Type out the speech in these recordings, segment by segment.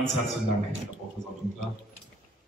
Ganz herzlichen Dank, Herr Professor Winkler.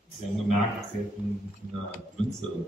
Sie haben gemerkt, Sie hätten eine Münze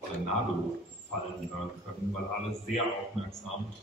oder Nadel fallen hören können, weil alle sehr aufmerksam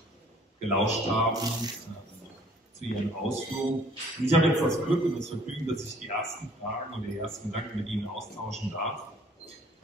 gelauscht haben äh, zu Ihren Ausführungen. Ich habe jetzt das Glück und das Vergnügen, dass ich die ersten Fragen und die ersten Gedanken mit Ihnen austauschen darf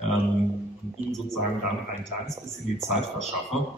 ähm, und Ihnen sozusagen damit ein kleines bisschen die Zeit verschaffe,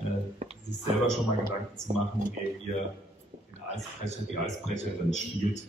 äh, sich selber schon mal Gedanken zu machen, wie ihr den Eisbrecher, die Eisbrecherin spielt,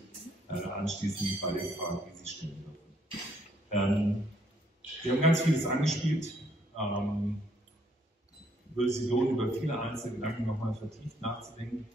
anschließend bei den Fragen, die Sie stellen dürfen. Ähm, wir haben ganz vieles angespielt. Ähm, würde sich lohnen, über viele einzelne Gedanken nochmal vertieft nachzudenken.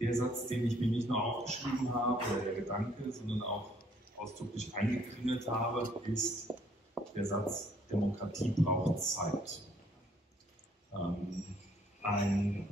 Der Satz, den ich mir nicht nur aufgeschrieben habe, oder der Gedanke, sondern auch ausdrücklich eingekringelt habe, ist der Satz, Demokratie braucht Zeit. Ähm, ein,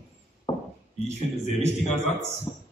wie ich finde, sehr wichtiger Satz.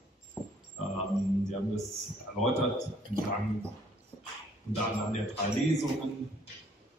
Ähm, Sie haben das erläutert entlang unter anderem der drei Lesungen,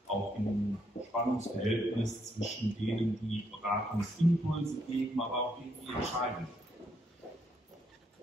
auch im Spannungsverhältnis zwischen denen, die Beratungsimpulse geben, aber auch denen, die entscheiden.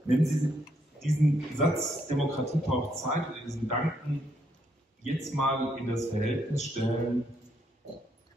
Wenn Sie diesen Satz Demokratie braucht Zeit oder diesen Gedanken jetzt mal in das Verhältnis stellen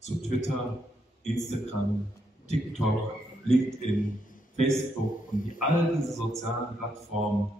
zu Twitter, Instagram, TikTok, LinkedIn, Facebook und wie all diese sozialen Plattformen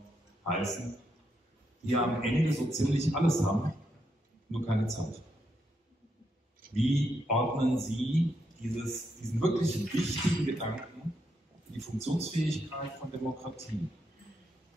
heißen, die am Ende so ziemlich alles haben, nur keine Zeit. Wie ordnen Sie dieses, diesen wirklich wichtigen Gedanken, die Funktionsfähigkeit von Demokratie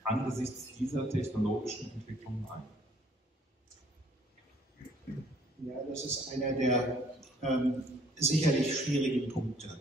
angesichts dieser technologischen Entwicklungen ein? Ja, das ist einer der ähm, sicherlich schwierigen Punkte.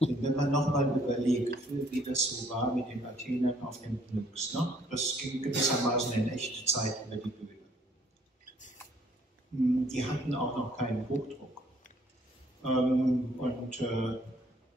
Und wenn man nochmal überlegt, wie das so war mit den Athenern auf dem Glücks, ne? das ging gewissermaßen in Echtzeit über die Bühne. Hm, die hatten auch noch keinen Hochdruck. Ähm, und äh,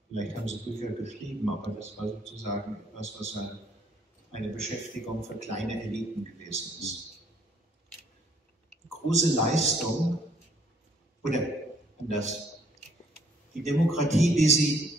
vielleicht haben sie Bücher geschrieben, aber das war sozusagen etwas, was eine Beschäftigung für kleine Eliten gewesen ist. Große Leistung oder anders. Die Demokratie, wie sie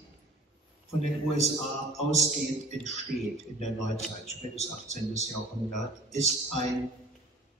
von den USA ausgeht, entsteht in der Neuzeit, spätes 18. Jahrhundert, ist ein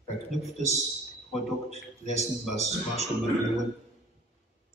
verknüpftes Produkt dessen, was Marshall McLuhan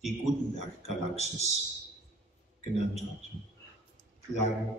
die Gutenberg-Galaxis genannt hat.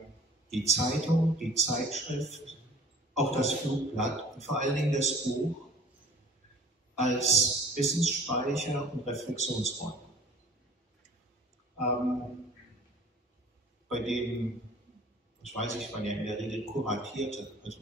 Die Zeitung, die Zeitschrift, auch das Flugblatt und vor allen Dingen das Buch als Wissensspeicher und Reflexionsräume, ähm, bei denen, das weiß ich, man ja in der Regel kuratierte, also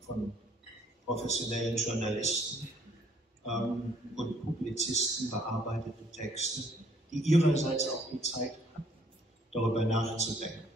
von professionellen Journalisten ähm, und Publizisten bearbeitete Texte, die ihrerseits auch die Zeit hatten, darüber nachzudenken.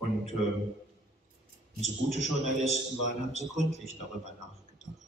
Und äh, wenn sie gute Journalisten waren, haben sie gründlich darüber nachgedacht.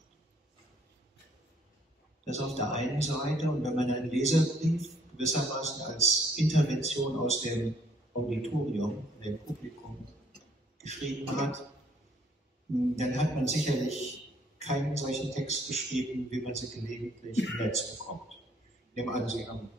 Das auf der einen Seite und wenn man einen Leserbrief gewissermaßen als Intervention aus dem Auditorium, dem Publikum geschrieben hat, dann hat man sicherlich keinen solchen Text geschrieben, wie man sie gelegentlich im Netz bekommt. Ich nehme an, Sie haben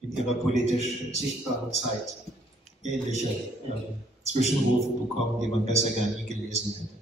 in Ihrer politisch sichtbaren Zeit ähnliche äh, Zwischenrufe bekommen, die man besser gar nie gelesen hätte.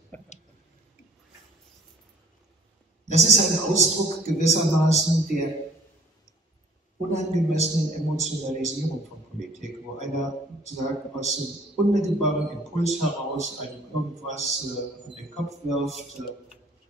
Das ist ein Ausdruck gewissermaßen der unangemessenen Emotionalisierung von Politik, wo einer sagt, aus dem unmittelbaren Impuls heraus einem irgendwas äh, an den Kopf wirft, äh,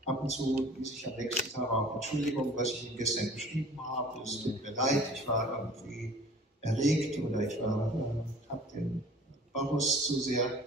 ab und zu, sich am nächsten Tag auch Entschuldigung, was ich Ihnen gestern geschrieben habe, es tut mir leid, ich war irgendwie erregt oder ich äh, habe den Barus zu sehr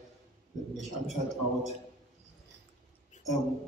äh, mich anvertraut. Ähm,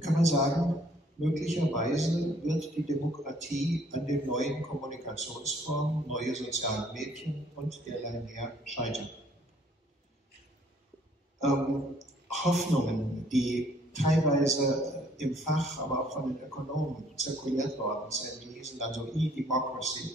kann man sagen, möglicherweise wird die Demokratie an den neuen Kommunikationsformen, neue sozialen Medien und derlei mehr scheitern. Ähm, Hoffnungen, die teilweise im Fach, aber auch von den Ökonomen zirkuliert worden sind, die hießen dann so E-Democracy.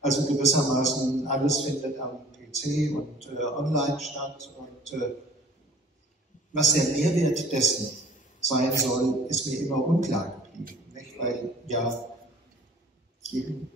Also gewissermaßen alles findet am PC und äh, online statt und äh, was der Mehrwert dessen sein soll, ist mir immer unklar geblieben. Nicht? Weil ja jeden,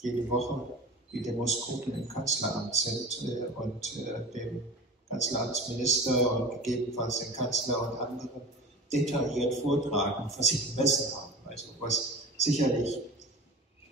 jede Woche die Demoskopen im Kanzleramt sind äh, und äh, dem Kanzleramtsminister und gegebenenfalls den Kanzler und andere detailliert vortragen, was sie gemessen haben. Also was sicherlich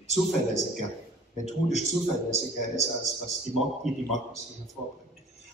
zuverlässiger, methodisch zuverlässiger ist, als was die, die Demokratie hervorbringt.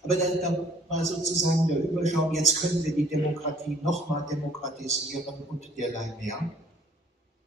Aber da, da war sozusagen der Überschau, jetzt können wir die Demokratie nochmal demokratisieren und derlei mehr.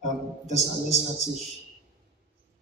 Ähm, das alles hat sich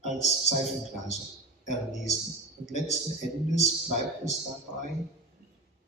als Seifenblase erwiesen. Und letzten Endes bleibt es dabei,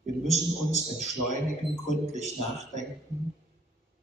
wir müssen uns entschleunigen, gründlich nachdenken.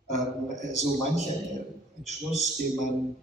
Ähm, so mancher Entschluss, den man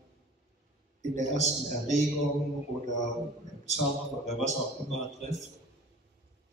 in der ersten Erregung oder im Zorn oder was auch immer trifft,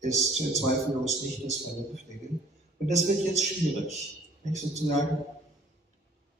ist zweifellos nicht das Vernünftige. Und das wird jetzt schwierig. Nicht? Sozusagen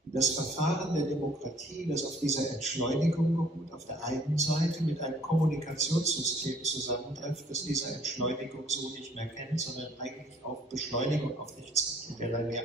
das Verfahren der Demokratie, das auf dieser Entschleunigung beruht, auf der einen Seite mit einem Kommunikationssystem zusammentrifft, das diese Entschleunigung so nicht mehr kennt, sondern eigentlich auf Beschleunigung, auf nichts, in der dann mehr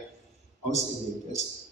ausgelegt ist,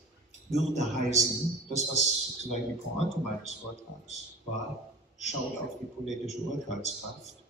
würde heißen, das, was sozusagen die Pointe meines Vortrags war, schaut auf die politische Urteilskraft.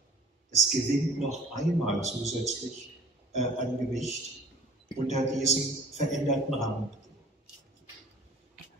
Es gewinnt noch einmal zusätzlich äh, an Gewicht unter diesen veränderten Rahmen.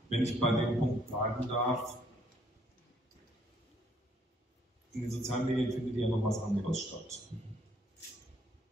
Wenn ich bei dem Punkt bleiben darf, in den sozialen Medien findet ja noch was anderes statt.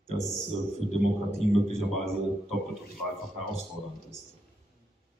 Das äh, für Demokratie möglicherweise doppelt und dreifach herausfordernd ist.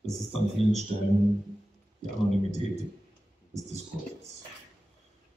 Das ist an vielen Stellen die Anonymität des Diskurses.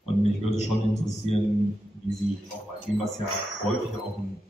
Und mich würde schon interessieren, wie Sie auch bei dem, was ja häufig auch ein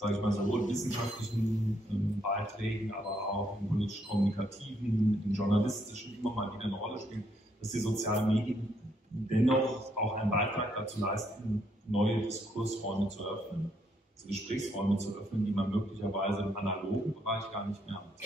sage ich mal, sowohl in wissenschaftlichen ähm, Beiträgen, aber auch in politisch-kommunikativen, in journalistischen immer mal wieder eine Rolle spielt, dass die sozialen Medien dennoch auch einen Beitrag dazu leisten, neue Diskursräume zu öffnen, also Gesprächsräume zu öffnen, die man möglicherweise im analogen Bereich gar nicht mehr hat.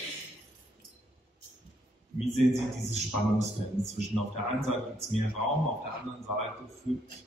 Wie sehen Sie dieses Spannungsfeld zwischen auf der einen Seite gibt es mehr Raum, auf der anderen Seite führt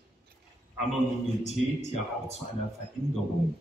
Anonymität ja auch zu einer Veränderung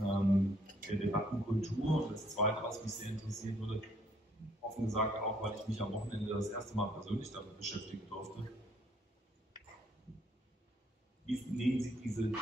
ähm, der Debattenkultur. Und das Zweite, was mich sehr interessieren würde, offen gesagt auch, weil ich mich am Wochenende das erste Mal persönlich damit beschäftigen durfte. Wie nehmen Sie diese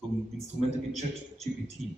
so Instrumente wie ChatGPT,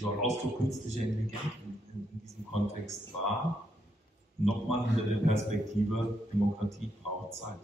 so Ausdruck künstlicher Intelligenz in, in, diesem Kontext wahr? Nochmal hinter der Perspektive, Demokratie braucht Zeit.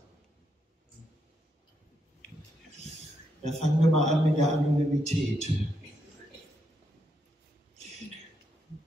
Da fangen wir mal an mit der Anonymität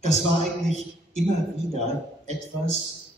das war eigentlich immer wieder etwas,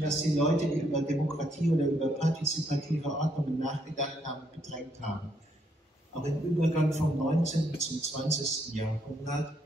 was die Leute, die über Demokratie oder über partizipative Ordnungen nachgedacht haben, bedrängt haben. Auch im Übergang vom 19. zum 20. Jahrhundert,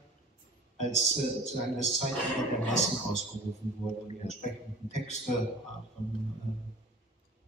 als äh, sozusagen das Zeitalter der Massen ausgerufen wurde und die entsprechenden Texte von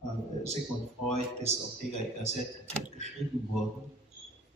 äh, äh, Sigmund Freud bis auf y Gasset geschrieben wurden,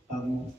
ähm,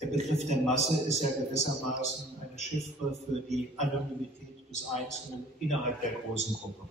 der Begriff der Masse ist ja gewissermaßen eine Chiffre für die Anonymität des Einzelnen innerhalb der großen Gruppe.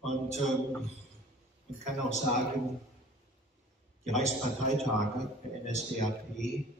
Und ähm, man kann auch sagen, die Reichsparteitage der NSDAP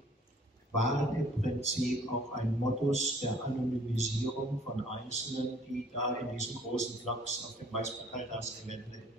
waren im Prinzip auch ein Modus der Anonymisierung von Einzelnen, die da in diesen großen Blocks auf dem Reichsparteitagsgelände in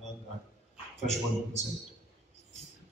verschwunden sind.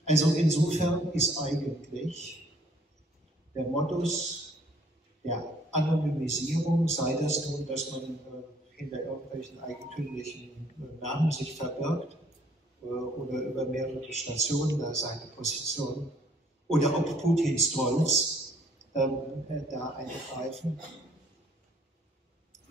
Also insofern ist eigentlich der Modus der Anonymisierung, sei das nun, dass man äh, hinter irgendwelchen eigentümlichen äh, Namen sich verbirgt äh, oder über mehrere Stationen da seine Position oder ob Putins Trolls da eingreifen.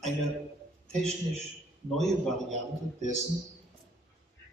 Eine technisch neue Variante dessen,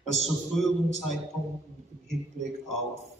was zu früheren Zeitpunkten im Hinblick auf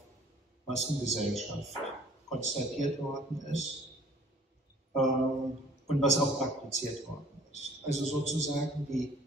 Massengesellschaft konstatiert worden ist ähm, und was auch praktiziert worden ist. Also sozusagen die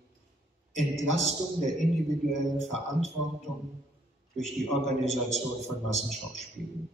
Entlastung der individuellen Verantwortung durch die Organisation von Massenschauspielen.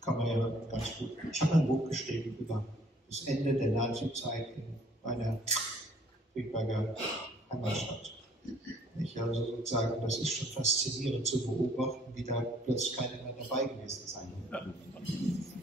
Kann man ja ganz gut. Ich habe ein Buch geschrieben über das Ende der Nazizeit in meiner Friedberger Heimatstadt. Ich also sozusagen, das ist schon faszinierend zu beobachten, wie da plötzlich keiner mehr dabei gewesen sein wird.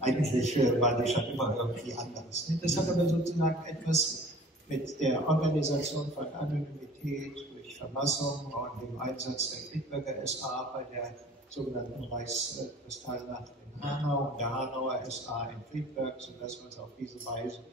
Eigentlich äh, war die Stadt immer irgendwie anders. Das hat aber sozusagen etwas mit der Organisation von Anonymität durch Vermassung und dem Einsatz der Friedberger SA bei der sogenannten Reichskristallnacht Hanau, der Hanauer SA in Friedberg, sodass man es auf diese Weise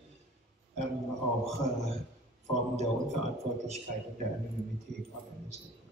ähm, auch äh, Formen der Unverantwortlichkeit und der Anonymität organisiert werden.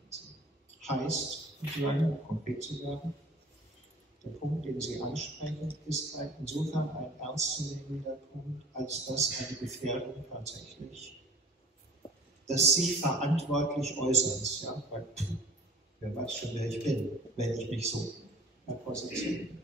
Heißt, sozusagen, konkret zu werden, der Punkt, den Sie ansprechen, ist insofern ein ernstzunehmender Punkt, als dass eine Gefährdung tatsächlich des sich verantwortlich Äußerns, ja, weil wer weiß schon, wer ich bin, wenn ich mich so positioniere.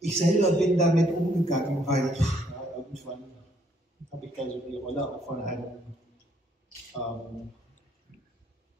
Ich selber bin damit umgegangen, weil ja, irgendwann habe ich also die Rolle auch von einem ähm,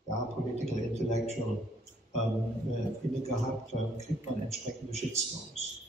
ja, Political Intellectual ähm, äh, inne gehabt, äh, kriegt man entsprechende Shitstorms.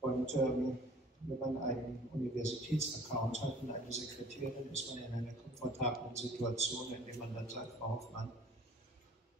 Und ähm, wenn man einen Universitätsaccount hat und eine Sekretärin, ist man in einer komfortablen Situation, in der man dann sagt, Frau Hoffmann.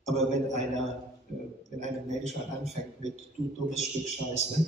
Aber wenn einer, äh, wenn eine Mail schon anfängt mit du dummes Stück Scheiße,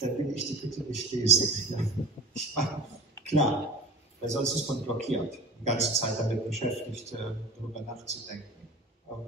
dann will ich die bitte nicht lesen. Ja. Klar, weil sonst ist man blockiert, die ganze Zeit damit beschäftigt, äh, darüber nachzudenken. Ähm,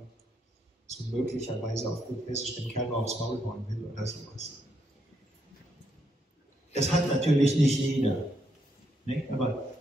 so möglicherweise auf gut Hessisch den Kerl aufs Maul hauen will oder sowas. Das hat natürlich nicht jeder. Ne? Aber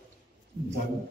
dann,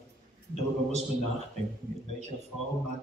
darüber muss man nachdenken, in welcher Form man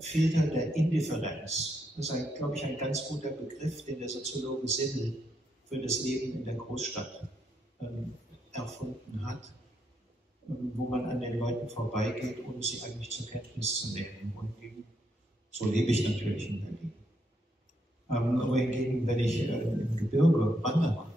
Filter der Indifferenz, das ist, glaube ich, ein ganz guter Begriff, den der Soziologe Simmel für das Leben in der Großstadt ähm, erfunden hat, ähm, wo man an den Leuten vorbeigeht, ohne sie eigentlich zur Kenntnis zu nehmen. Und so lebe ich natürlich in Berlin. Ähm, aber hingegen, wenn ich äh, im Gebirge wandere,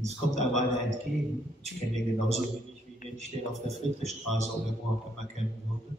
es kommt einem einer entgegen, ich kenne den genauso wenig, wie wenn ich den auf der Friedrichstraße oder wo auch immer kennen würde,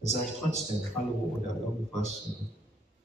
dann sage ich trotzdem Hallo oder irgendwas.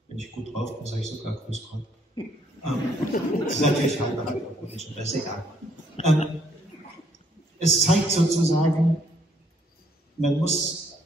Wenn ich gut drauf bin, sage ich sogar Grüß Gott. Ähm, das ist natürlich halt das ist egal. Ähm, es zeigt sozusagen, man muss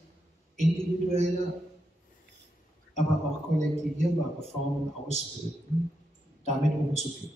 individuelle, aber auch kollektivierbare Formen ausbilden, damit umzugehen.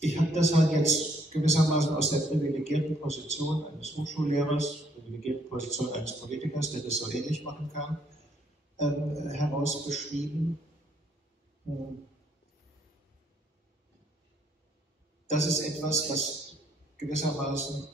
Ich habe das halt jetzt gewissermaßen aus der privilegierten Position eines Hochschullehrers, privilegierten Position eines Politikers, der das so ähnlich machen kann, ähm, heraus beschrieben. Das ist etwas, was gewissermaßen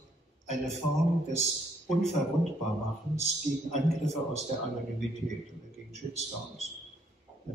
eine Form des Unverwundbarmachens gegen Angriffe aus der Anonymität oder gegen Shitstorms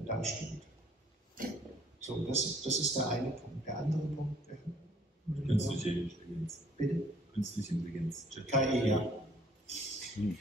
darstellt. So, das, das ist der eine Punkt. Der andere Punkt. Der Künstliche Intelligenz. Bitte? Künstliche Intelligenz. KI, ja. Hm.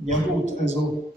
Ja gut, also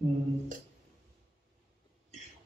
mh, hm,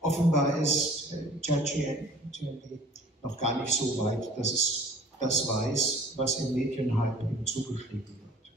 offenbar ist äh, ChatGPT noch gar nicht so weit, dass es das weiß, was im Medienhype ihm zugeschrieben wird.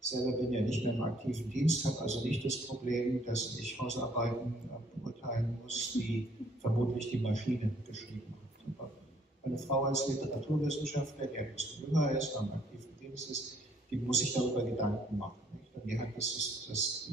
Ich selber bin ja nicht mehr im aktiven Dienst, habe also nicht das Problem, dass ich Hausarbeiten beurteilen muss, die vermutlich die Maschine geschrieben hat. Eine Frau als Literaturwissenschaftler, die bisschen jünger ist, am aktiven Dienst ist, die muss sich darüber Gedanken machen. Nicht? Und die hat das, das,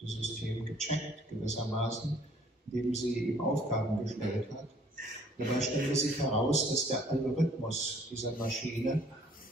das System gecheckt gewissermaßen, indem sie ihm Aufgaben gestellt hat. Dabei stellte sich heraus, dass der Algorithmus dieser Maschine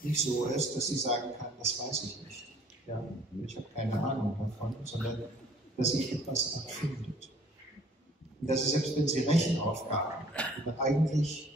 nicht so ist, dass sie sagen kann, das weiß ich nicht. Ja, ich habe keine Ahnung davon, sondern dass sie etwas erfindet. Und dass sie selbst wenn sie Rechenaufgaben, eigentlich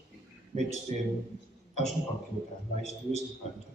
mit dem Taschencomputer leicht lösen könnte,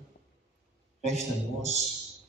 rechnen muss,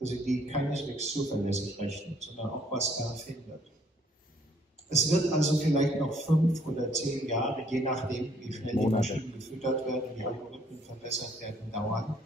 dass sie die keineswegs zuverlässig rechnet, sondern auch was erfindet. Es wird also vielleicht noch fünf oder zehn Jahre, je nachdem, wie schnell die Maschinen gefüttert werden, die Algorithmen verbessert werden, dauern,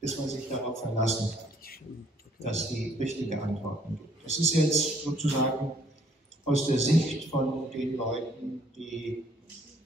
bis man sich darauf verlassen kann, dass die richtige Antworten gibt. Das ist jetzt sozusagen aus der Sicht von den Leuten, die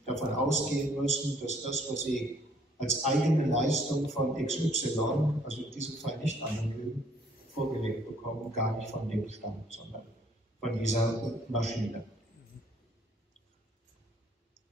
davon ausgehen müssen, dass das, was sie als eigene Leistung von XY, also in diesem Fall nicht anonym, vorgelegt bekommen, gar nicht von dem stammt, sondern von dieser Maschine.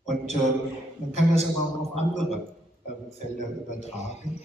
Und äh, man kann das aber auch auf andere äh, Felder übertragen.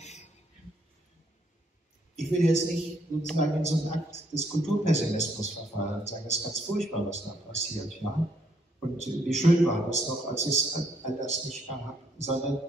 Ich will jetzt nicht sozusagen in so einen Akt des Kulturpessimismus verfallen und sagen, es ist ganz furchtbar, was da passiert. Ja? Und wie schön war das noch, als es all das nicht gab, sondern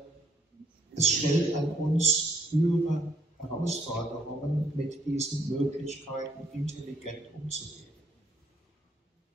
es stellt an uns höhere Herausforderungen, mit diesen Möglichkeiten intelligent umzugehen.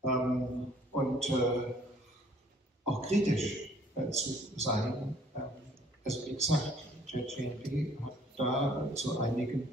Ähm, und äh, auch kritisch äh, zu sein. Ähm, also wie gesagt, ChatGPT hat da zu einigen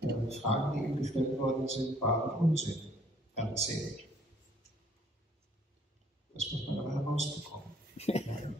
äh, Fragen, die ihm gestellt worden sind, wahren Unsinn erzählt. Das muss man aber herausbekommen.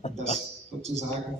Und das sozusagen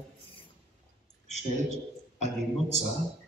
stellt an die Nutzer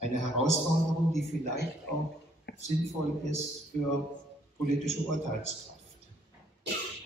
eine Herausforderung, die vielleicht auch sinnvoll ist für politische Urteilskraft.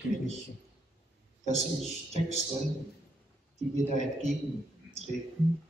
Nämlich, dass ich Texte, die mir da entgegentreten,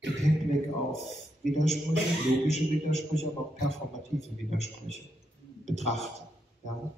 im Hinblick auf Widersprüche, logische Widersprüche, aber auch performative Widersprüche betrachte. Ja?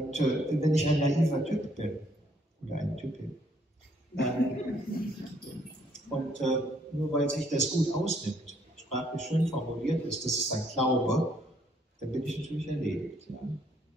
Und äh, wenn ich ein naiver Typ bin, oder eine Typin, ähm, und äh, nur weil sich das gut ausnimmt, sprachlich schön formuliert ist, das ist ein Glaube, dann bin ich natürlich erledigt. Ja?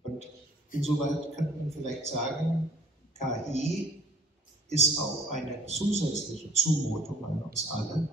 Und insoweit könnte man vielleicht sagen, KI ist auch eine zusätzliche Zumutung an uns alle,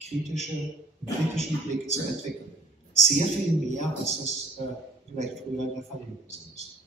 kritische, einen kritischen Blick zu entwickeln. Sehr viel mehr, als das äh, vielleicht früher der Fall gewesen ist.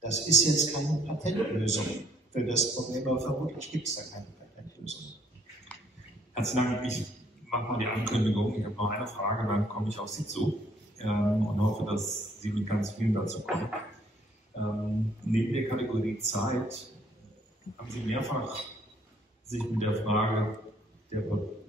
Das ist jetzt keine Patentlösung für das Problem, aber vermutlich gibt es da keine Patentlösung. Herzlichen Dank. Ich mache mal die Ankündigung. Ich habe noch eine Frage, dann komme ich auf Sie zu ähm, und hoffe, dass Sie mit ganz vielen dazu kommen. Ähm, neben der Kategorie Zeit haben Sie mehrfach sich mit der Frage der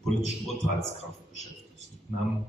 politischen Urteilskraft beschäftigt und haben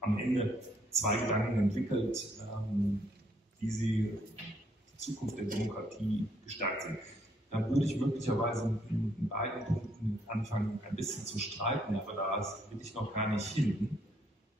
am Ende zwei Gedanken entwickelt, ähm, wie sie die Zukunft der Demokratie gestaltet sind. Da würde ich möglicherweise in, in beiden Punkten anfangen, ein bisschen zu streiten, aber da will ich noch gar nicht hin,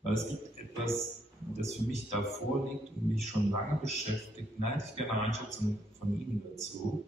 weil es gibt etwas, das für mich davor liegt und mich schon lange beschäftigt. Nein, ich gerne Einschätzung von Ihnen dazu.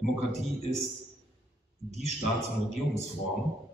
Demokratie ist die Staats- und Regierungsform,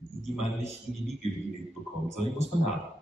die man nicht in die Wiege gelegt bekommt, sondern die muss man lernen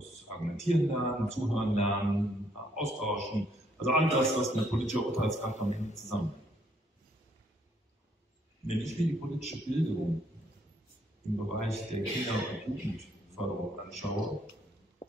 muss argumentieren lernen, zuhören lernen, austauschen. Also all das, was eine politische Urteilskraft am Ende zusammenhängt. Wenn ich mir die politische Bildung im Bereich der Kinder- und Jugendförderung anschaue,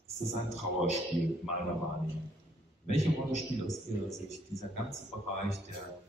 ist es ein Trauerspiel meiner Wahrnehmung. Welche Rolle spielt aus Ihrer Sicht dieser ganze Bereich der,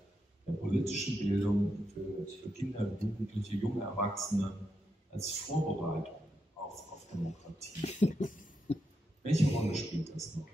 der politischen Bildung für, für, Kinder, Jugendliche, junge Erwachsene als Vorbereitung auf, auf Demokratie? Welche Rolle spielt das noch?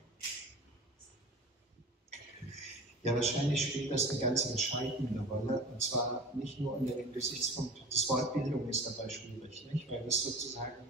Ja, wahrscheinlich spielt das eine ganz entscheidende Rolle. Und zwar nicht nur unter dem Gesichtspunkt, das Wort Bildung ist dabei schwierig, nicht? weil es sozusagen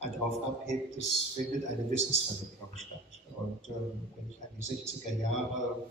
darauf abhebt, es findet eine Wissensvermittlung statt. Und ähm, wenn ich an die 60er Jahre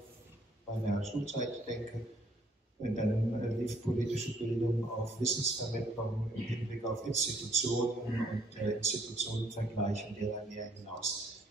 meiner Schulzeit denke, dann lief politische Bildung auf Wissensvermittlung im Hinblick auf Institutionen und äh, Institutionenvergleich und deren mehr hinaus.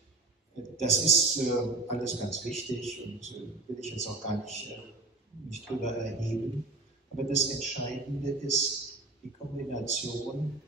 Das ist äh, alles ganz wichtig und äh, will ich jetzt auch gar nicht, äh, nicht drüber erheben. Aber das Entscheidende ist die Kombination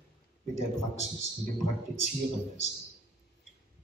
mit der Praxis, mit dem Praktizieren dessen.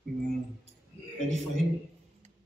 Hm, wenn ich vorhin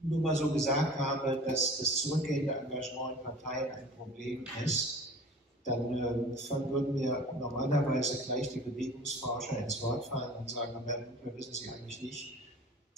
nur mal so gesagt habe, dass das zurückgehende Engagement in Parteien ein Problem ist, dann äh, würden wir normalerweise gleich die Bewegungsforscher ins Wort fallen und sagen, aber wissen Sie eigentlich nicht,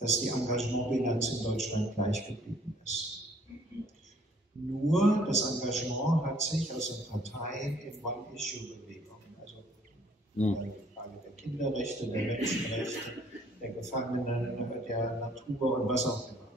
dass die Engagementbilanz in Deutschland gleich geblieben ist. Nur das Engagement hat sich aus den Parteien in One-Issue-Bewegungen, also mhm. die Frage der Kinderrechte, der Menschenrechte, der Gefangenen, der Natur und was auch immer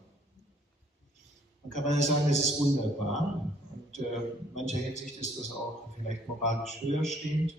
man kann man sagen, es ist wunderbar. Und äh, in mancher Hinsicht ist das auch vielleicht moralisch höher stehend,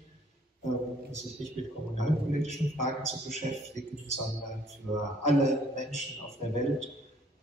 äh, sich nicht mit kommunalpolitischen Fragen zu beschäftigen, sondern für alle Menschen auf der Welt,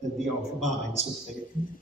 äh, wie auch immer, einzutreten.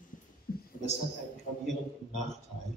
Und das hat einen gravierenden Nachteil.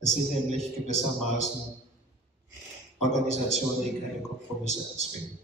Es sind nämlich gewissermaßen Organisationen, die keine Kompromisse erzwingen.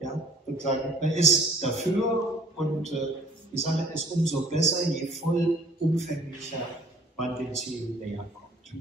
Ja, und sagen, man ist dafür und äh, die Sache ist umso besser, je vollumfänglicher man dem Ziel näher kommt.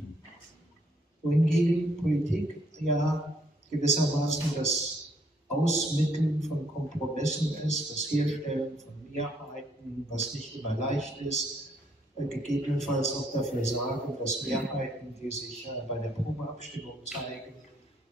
Wohingegen Politik ja gewissermaßen das Ausmitteln von Kompromissen ist, das Herstellen von Mehrheiten, was nicht immer leicht ist, äh, gegebenenfalls auch dafür sorgen, dass Mehrheiten, die sich äh, bei der Probeabstimmung zeigen,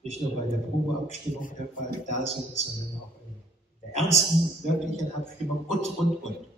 nicht nur bei der Probeabstimmung der Fall da sind, sondern auch in der ernsten, wirklichen Abstimmung und, und, und.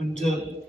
Ja? Und äh,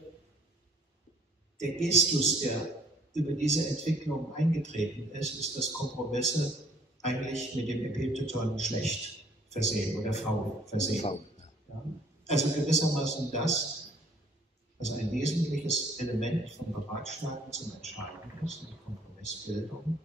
der Gestus, der über diese Entwicklung eingetreten ist, ist, dass Kompromisse eigentlich mit dem Epitheton schlecht versehen oder faul versehen. Faul, ja. Also gewissermaßen das, was ein wesentliches Element vom Beratschlagen zum Entscheiden ist, die Kompromissbildung,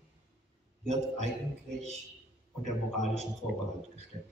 wird eigentlich unter moralischen Vorbehalt gestellt.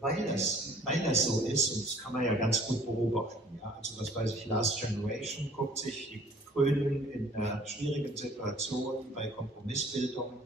Weil das, weil das so ist, und das kann man ja ganz gut beobachten, ja, also was weiß ich, Last Generation guckt sich die Grünen in einer schwierigen Situation bei Kompromissbildung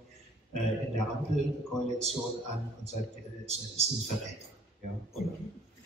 äh, in der Ampelkoalition an und sagt, es sind Verräter. Ja, oder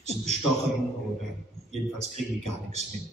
sind bestochen oder jedenfalls kriegen die gar nichts hin.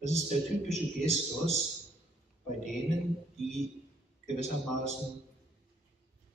Das ist der typische Gestus bei denen, die gewissermaßen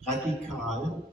radikal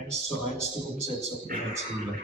eins zu eins die Umsetzung ihrer Ziele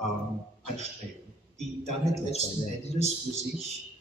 ähm, anstreben, die damit letzten Endes für sich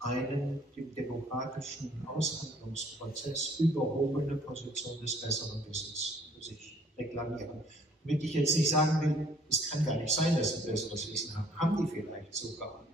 einen dem demokratischen Aushandlungsprozess überhobene Position des besseren Wissens für sich reklamieren. Damit ich jetzt nicht sagen will, es kann gar nicht sein, dass sie besseres Wissen haben, haben die vielleicht sogar.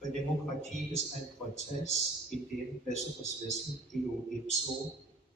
Bei Demokratie ist ein Prozess, in dem besseres Wissen eo ipso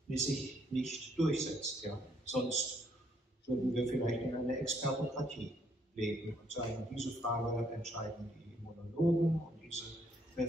sich nicht durchsetzt. Ja? Sonst würden wir vielleicht in einer Expertokratie leben und sagen, diese Frage entscheiden die Immunologen und diese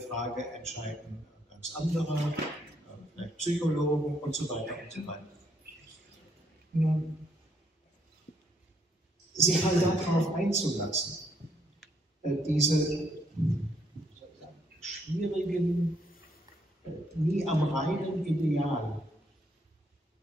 Frage entscheiden ganz andere, äh, vielleicht Psychologen und so weiter und so weiter. Sich halt darauf einzulassen, äh, diese schwierigen, äh, nie am reinen Ideal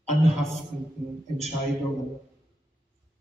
anhaftenden Entscheidungen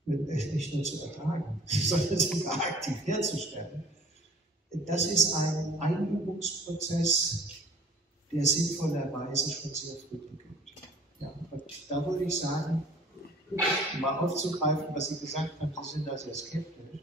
nicht nur zu ertragen, sondern sogar aktiv herzustellen, das ist ein Einübungsprozess, der sinnvollerweise schon sehr früh beginnt. Ja, da würde ich sagen, um mal aufzugreifen, was Sie gesagt haben, Sie sind da sehr skeptisch,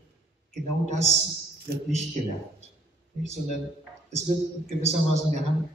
genau das wird nicht gelernt, nicht? sondern es wird gewissermaßen, wir haben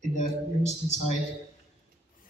in der jüngsten Zeit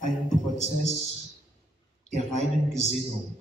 einen Prozess der reinen Gesinnung.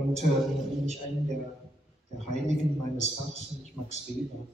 Und wenn ich einen der der Heiligen meines Fachs, nämlich Max Weber,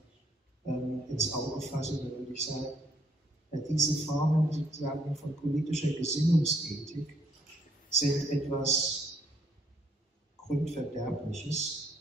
ähm, ins Auge fasse, dann würde ich sagen, diese Formen sozusagen von politischer Gesinnungsethik sind etwas Grundverderbliches.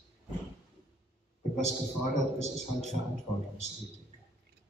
Und was gefordert ist, ist halt Verantwortungsethik.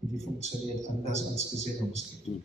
Und die funktioniert anders als Gesinnungsethik.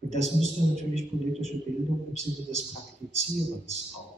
Und das müsste natürlich politische Bildung im Sinne des Praktizierens auch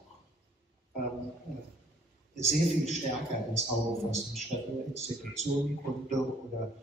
sehr viel stärker ins Auge fassen, statt nur Institutionenkunde oder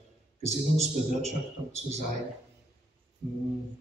Gesinnungsbewirtschaftung zu sein, hm,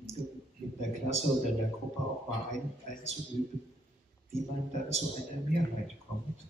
mit der Klasse oder der Gruppe auch mal ein, einzuüben, wie man dann zu einer Mehrheit kommt,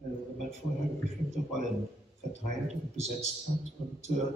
äh, wenn man vorher bestimmte Rollen verteilt und besetzt hat. Und äh,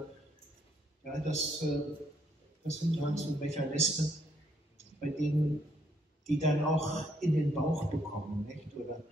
ja, das, äh, das sind halt so Mechanismen, bei denen die dann auch in den Bauch bekommen, nicht? Oder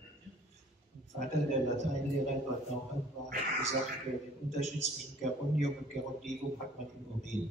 Vater der Lateinlehrer Bad Nauheim war, hat gesagt, den Unterschied zwischen Gerundium und Gerundium hat man im Urin.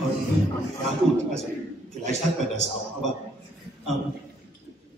Und, ja gut, also vielleicht hat man das auch, aber ähm,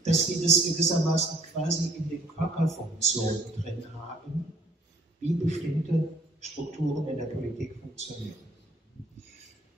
dass sie das gewissermaßen quasi in den Körperfunktionen drin haben, wie bestimmte Strukturen in der Politik funktionieren.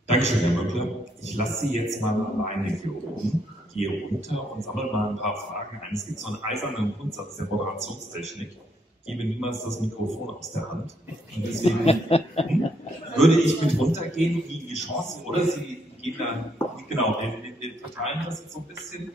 Dankeschön, Herr Möckler. Ich lasse Sie jetzt mal alleine hier oben gehe runter und sammle mal ein paar Fragen ein. Es gibt so einen eisernen Grundsatz der Moderationstechnik. Gebe niemals das Mikrofon aus der Hand. Und deswegen würde ich mit runtergehen, wie die Chancen, oder Sie gehen dann, genau, wir, wir verteilen das jetzt so ein bisschen.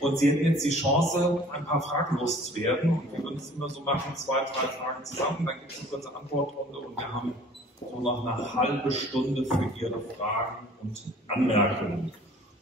Und Sie hätten jetzt die Chance, ein paar Fragen loszuwerden. Und wir würden es immer so machen, zwei, drei Fragen zusammen, dann gibt es eine kurze Antwortrunde und wir haben so noch eine halbe Stunde für Ihre Fragen und Anmerkungen.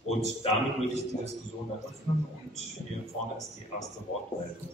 Und damit würde ich die Diskussion eröffnen und hier vorne ist die erste Wortmeldung.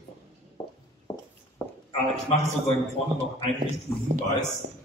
Ah, ich mache sozusagen vorne noch einen wichtigen Hinweis.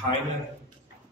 Keine,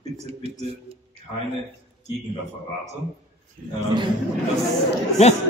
bitte, bitte, keine Gegenreferate. Ähm, das ist,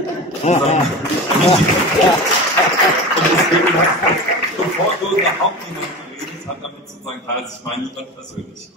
bevor du überhaupt niemand geredet hat, damit sozusagen ist, ich meine niemand persönlich.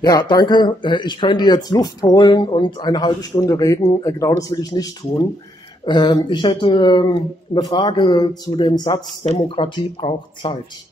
Ja, danke. Äh, ich könnte jetzt Luft holen und eine halbe Stunde reden. Äh, genau das will ich nicht tun. Ähm, ich hätte ähm, eine Frage zu dem Satz, Demokratie braucht Zeit.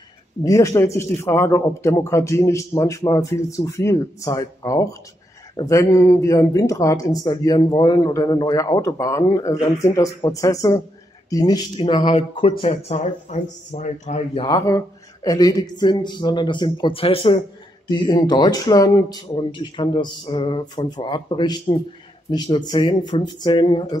Mir stellt sich die Frage, ob Demokratie nicht manchmal viel zu viel Zeit braucht. Wenn wir ein Windrad installieren wollen oder eine neue Autobahn, äh, dann sind das Prozesse, die nicht innerhalb kurzer Zeit, eins, zwei, drei Jahre erledigt sind, sondern das sind Prozesse, die in Deutschland, und ich kann das äh, von vor Ort berichten, nicht nur 10, 15, äh,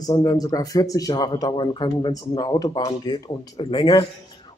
sondern sogar 40 Jahre dauern können, wenn es um eine Autobahn geht und länger.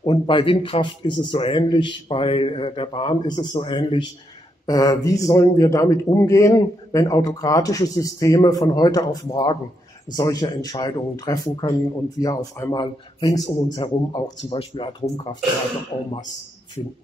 Und bei Windkraft ist es so ähnlich, bei äh, der Bahn ist es so ähnlich. Äh, wie sollen wir damit umgehen, wenn autokratische Systeme von heute auf morgen solche Entscheidungen treffen können und wir auf einmal rings um uns herum auch zum Beispiel Atomkraftwerke en masse finden?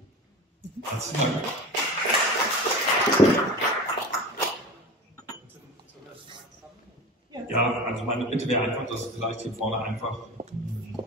Herzlichen Dank. Ja, also meine Bitte wäre einfach, dass vielleicht hier vorne einfach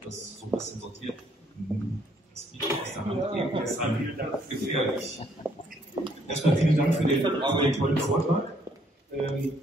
das so ein bisschen sortiert das Video aus der Hand geben, halt gefährlich. Erstmal vielen Dank für den, den tollen Vortrag. Ähm,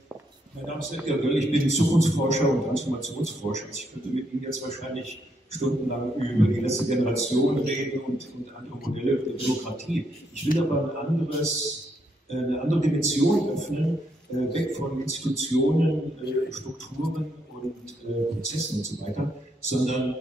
mein Name ist Edgar Göll, ich bin Zukunftsforscher und Transformationsforscher. Ich könnte mit Ihnen jetzt wahrscheinlich stundenlang über die letzte Generation reden und, und andere Modelle der Demokratie. Ich will aber ein anderes, äh, eine andere Dimension öffnen, äh, weg von Institutionen, äh, Strukturen und Prozessen und so weiter, sondern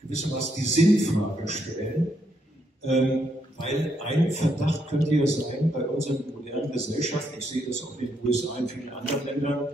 gewissermaßen die Sinnfrage stellen, ähm, weil ein Verdacht könnte ja sein bei unseren modernen Gesellschaften, ich sehe das auch in den USA und vielen anderen Ländern,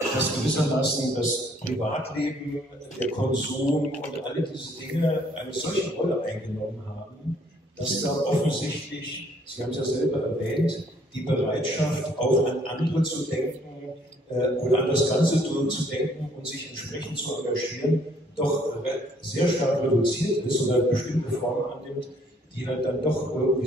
dass gewissermaßen das Privatleben, der Konsum und alle diese Dinge eine solche Rolle eingenommen haben, dass da offensichtlich, Sie haben es ja selber erwähnt, die Bereitschaft, auch an andere zu denken äh, oder an das Ganze zu denken und sich entsprechend zu engagieren, doch sehr stark reduziert ist oder bestimmte Formen annimmt, die halt dann doch irgendwie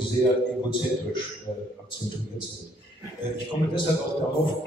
sehr egozentrisch äh, akzentuiert sind. Äh, ich komme deshalb auch darauf,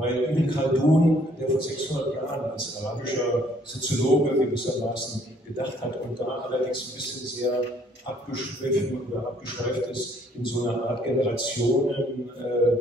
weil Ibn Khaldun, der vor 600 Jahren als arabischer Soziologe gewissermaßen gedacht hat und da allerdings ein bisschen sehr abgeschwiffen oder abgeschweift ist in so einer Art Generationen, äh,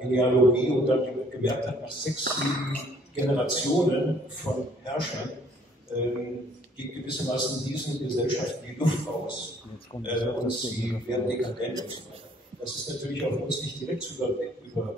Genealogie und dann gemerkt hat, nach sechs, sieben Generationen von Herrschern ähm, geht gewissermaßen diesen Gesellschaften die Luft raus äh, und sie werden dekadent und so weiter. Das ist natürlich auf uns nicht direkt zu über, über,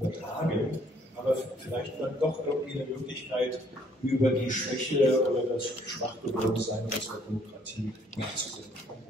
übertragen, aber vielleicht dann doch irgendwie eine Möglichkeit, über die Schwäche oder das Schwachbewusstsein unserer Demokratie nachzudenken.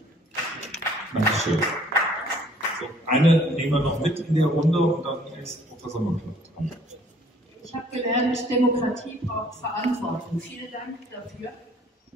Dankeschön. So, eine nehmen wir noch mit in der Runde und dann ist Professor Möckler dran. Ich habe gelernt, Demokratie braucht Verantwortung. Vielen Dank dafür.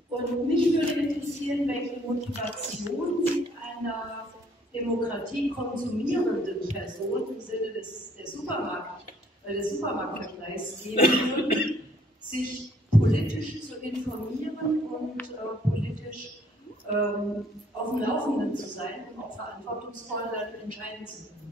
Und mich würde interessieren, welche Motivation Sie einer Demokratie konsumierenden Person im Sinne des, der Supermarkt, äh, des Supermarktvergleichs geben würden, sich politisch zu informieren und äh, politisch ähm, auf dem Laufenden zu sein und auch verantwortungsvoll dann entscheiden zu können.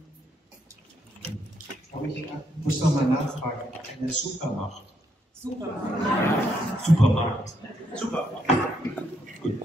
Aber ich muss noch mal nachfragen. Eine Supermacht. Supermarkt. Supermarkt. Supermarkt. Gut.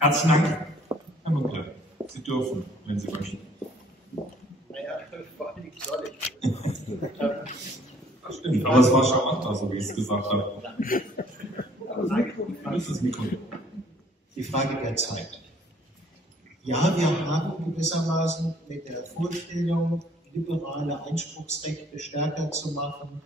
Herzlichen Dank, Herr Munkler. Sie dürfen, wenn Sie möchten. Naja, vor allem soll ich. Das stimmt, aber es war charmanter, so wie ich es gesagt habe. Das ist Mikro. Die Frage der Zeit. Ja, wir haben gewissermaßen mit der Vorstellung liberale Einspruchsrechte stärker zu machen,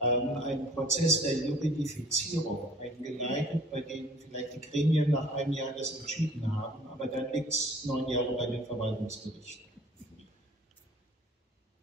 einen Prozess der Juridifizierung eingeleitet, bei dem vielleicht die Gremien nach einem Jahr das entschieden haben, aber dann liegt es neun Jahre bei den Verwaltungsgerichten.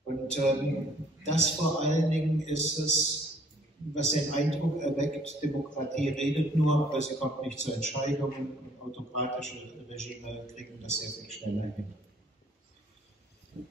Und ähm, das vor allen Dingen ist es, was den Eindruck erweckt, Demokratie redet nur, aber sie kommt nicht zu Entscheidungen und autokratische Regime kriegen das sehr viel schneller hin.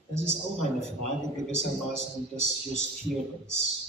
Das ist auch eine Frage gewissermaßen des Justierens.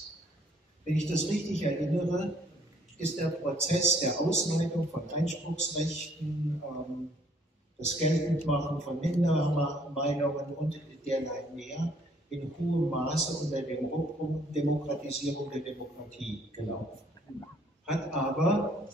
Wenn ich das richtig erinnere, ist der Prozess der Ausleitung von Einspruchsrechten, ähm, das Geltendmachen von Mindermeinungen und derlei mehr in hohem Maße unter dem Druck Demokratisierung der Demokratie gelaufen. Hat aber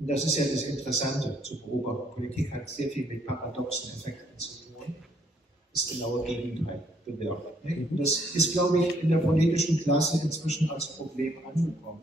Und das ist ja das Interessante zu beobachten. Politik hat sehr viel mit paradoxen Effekten zu tun. Das genaue Gegenteil bewirkt. Ne? Das ist, glaube ich, in der politischen Klasse inzwischen als Problem angekommen.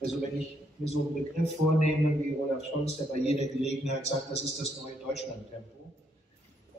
Also wenn ich mir so einen Begriff vornehme wie Olaf Scholz, der bei jeder Gelegenheit sagt, das ist das neue Deutschland-Tempo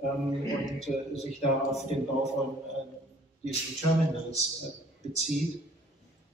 ähm, und äh, sich da auf den Bau von äh, diesen Terminals äh, bezieht,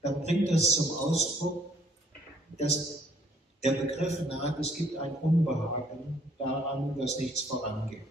dann bringt das zum Ausdruck, dass der Begriff naht, es gibt ein Unbehagen daran, dass nichts vorangeht.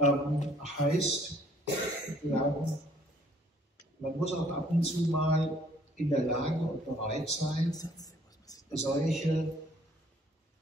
Ähm, heißt, ja, man muss auch ab und zu mal in der Lage und bereit sein, solche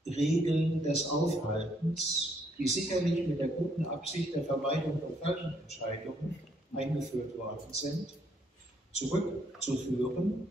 Regeln des Aufhaltens, die sicherlich mit der guten Absicht der Vermeidung von falschen Entscheidungen eingeführt worden sind, zurückzuführen,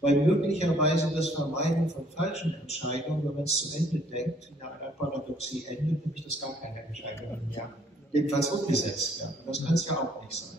weil möglicherweise das Vermeiden von falschen Entscheidungen, wenn man es zu Ende denkt, in einer Paradoxie endet, nämlich dass gar keine Entscheidungen mehr jedenfalls umgesetzt werden. Das kann es ja auch nicht sein.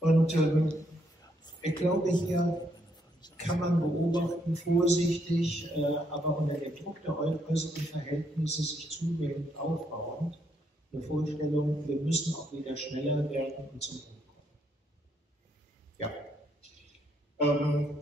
Und ähm, ich glaube, hier kann man beobachten, vorsichtig, äh, aber unter dem Druck der äußeren Verhältnisse sich zunehmend aufbauend, eine Vorstellung, wir müssen auch wieder schneller werden und zum Punkt kommen. Ja. Ähm,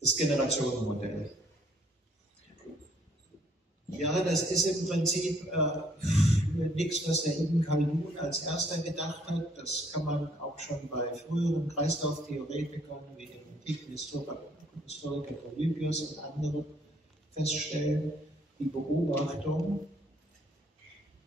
das Generationenmodell. Ja, das ist im Prinzip äh, nichts, was der Ibn Khaldun als erster gedacht hat. Das kann man auch schon bei früheren Kreislauftheoretikern wie dem antiken Historiker, Historiker Polybius und anderen feststellen. Die Beobachtung,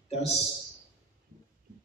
dass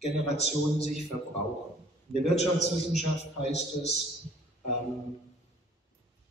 Generationen sich verbrauchen. In der Wirtschaftswissenschaft heißt es ähm,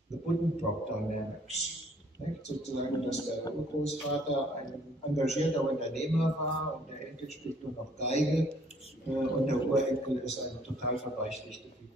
The Buddenbrock Dynamics. Nicht? Sozusagen, dass der Urgroßvater ein engagierter Unternehmer war und der Enkel spielt nur noch Geige äh, und der Urenkel ist eine total verweichlichte Figur.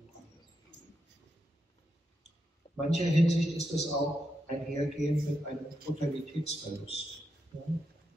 Mancher Hinsicht ist das auch einhergehend mit einem Totalitätsverlust. Ja?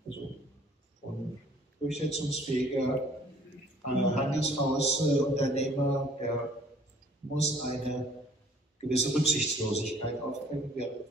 Also von durchsetzungsfähiger äh, Handelshausunternehmer, der muss eine gewisse Rücksichtslosigkeit aufbringen, während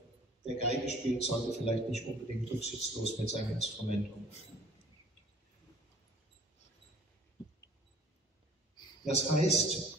der Geige spielt, sollte vielleicht nicht unbedingt rücksichtslos mit seinem Instrument umgehen. Das heißt,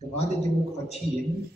gerade Demokratien,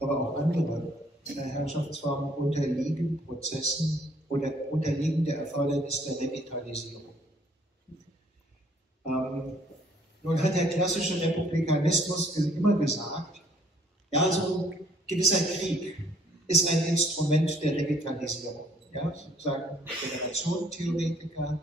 aber auch andere Herrschaftsformen unterliegen Prozessen oder unterliegen der Erfordernis der Revitalisierung. Ähm, nun hat der klassische Republikanismus immer gesagt, ja, so ein gewisser Krieg, ist ein Instrument der Revitalisierung. Ja, sozusagen Generationentheoretiker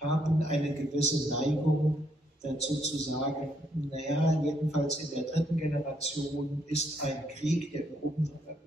haben eine gewisse Neigung dazu zu sagen, naja, jedenfalls in der dritten Generation ist ein Krieg, der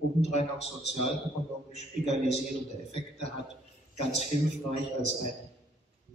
obendrein auch sozialökonomisch egalisierende Effekte hat, ganz hilfreich als ein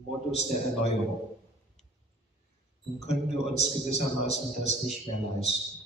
Modus der Erneuerung. Nun können wir uns gewissermaßen das nicht mehr leisten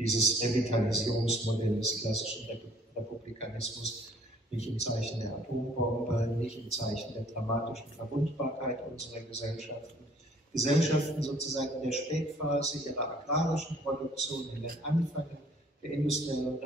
dieses Revitalisierungsmodell des klassischen Republikanismus nicht im Zeichen der Atombombe, nicht im Zeichen der dramatischen Verwundbarkeit unserer Gesellschaften. Gesellschaften sozusagen in der Spätphase ihrer agrarischen Produktion, in den Anfängen der industriellen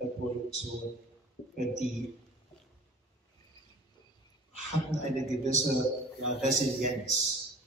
Reproduktion, äh, die hatten eine gewisse Resilienz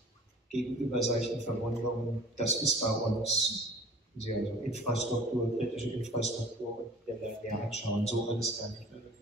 gegenüber solchen Verwundungen. Das ist bei uns Sie also Infrastruktur, kritische Infrastruktur und der Verkehr anschauen, so alles gar nicht möglich.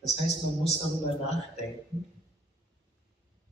Das heißt, man muss darüber nachdenken.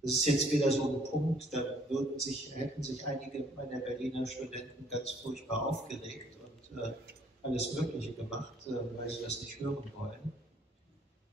Das ist jetzt wieder so ein Punkt, da sich, hätten sich einige meiner Berliner Studenten ganz furchtbar aufgeregt und äh, alles Mögliche gemacht, äh, weil sie das nicht hören wollen.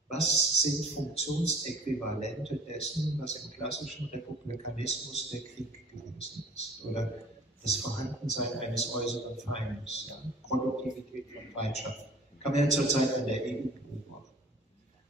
Was sind Funktionsäquivalente dessen, was im klassischen Republikanismus der Krieg gewesen ist? Oder das Vorhandensein eines äußeren Feindes, ja? Produktivität von Feindschaft. Kann man ja zurzeit an der EU beobachten.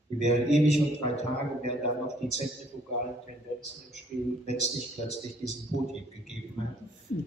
Die wären ewig und drei Tage, wären dann noch die zentrifugalen Tendenzen im Spiel, wenn es nicht plötzlich diesen Putin gegeben hat,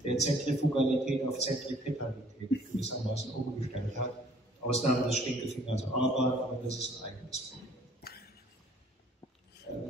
der Zentrifugalität auf Zentripetalität gewissermaßen umgestellt hat. Ausnahme des Stinkefingers Orban, aber das ist ein eigenes Problem.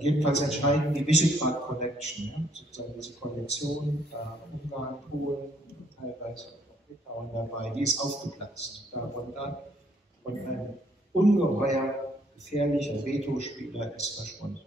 Jedenfalls entscheiden die Visegrad Connection, ja, sozusagen diese Koalition, äh, Ungarn, Polen, teilweise auch Litauen dabei, die ist aufgeplatzt darunter. Und ein ungeheuer gefährlicher Vetospieler ist verschwunden.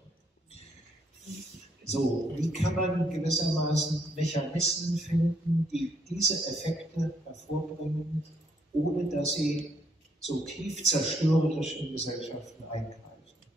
So, wie kann man gewissermaßen Mechanismen finden, die diese Effekte hervorbringen, ohne dass sie so tief zerstörerisch in Gesellschaften eingreifen?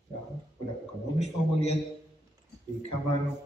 Ja? Oder ökonomisch formuliert, wie kann man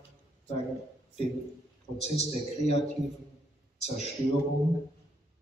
sagen, den Prozess der kreativen Zerstörung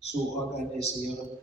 so organisieren,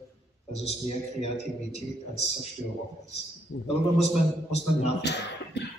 dass es mehr Kreativität als Zerstörung ist. Mhm. Darüber muss man, muss man nachdenken.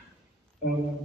Ähm,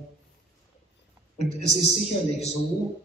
und es ist sicherlich so,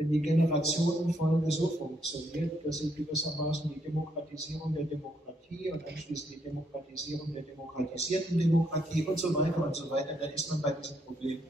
wenn die Generationenfolge so funktioniert, dass sie gewissermaßen die Demokratisierung der Demokratie und anschließend die Demokratisierung der demokratisierten Demokratie und so weiter und so weiter, dann ist man bei diesem Problem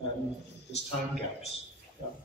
ähm, des Time Gaps. Ja.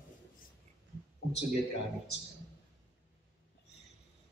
Funktioniert gar nichts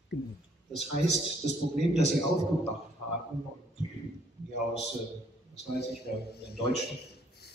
mehr. Das heißt, das Problem, das Sie aufgebracht haben, und hier aus, äh, was weiß ich, wer in deutschen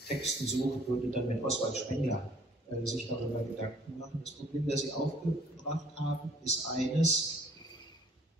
Texten sucht, würde dann mit Oswald Spengler äh, sich darüber Gedanken machen. Das Problem, das Sie aufgebracht haben, ist eines,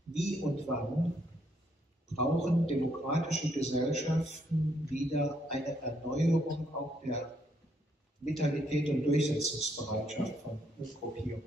wie und wann brauchen demokratische Gesellschaften wieder eine Erneuerung auch der Vitalität und Durchsetzungsbereitschaft von Gruppierungen.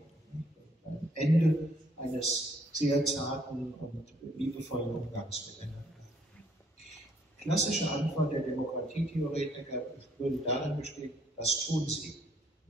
Ein Ende eines sehr zarten und liebevollen Umgangs miteinander. Klassische Antwort der Demokratietheoretiker würde darin bestehen, das tun sie.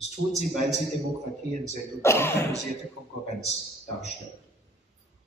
Das tun sie, weil sie Demokratien sind und organisierte Konkurrenz darstellen.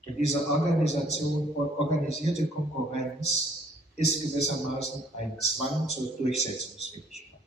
Und diese Organisation, organisierte Konkurrenz ist gewissermaßen ein Zwang zur Durchsetzungsfähigkeit.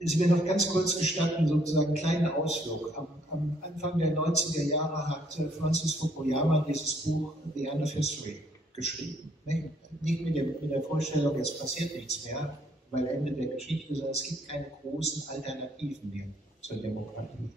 Sie mir noch ganz kurz gestatten, sozusagen einen kleinen Ausflug. Am, am, Anfang der 90er Jahre hat äh, Francis Fukuyama dieses Buch The End of History geschrieben. Nicht mit der, mit der Vorstellung, es passiert nichts mehr, weil Ende der Geschichte, sondern es gibt keine großen Alternativen mehr zur Demokratie.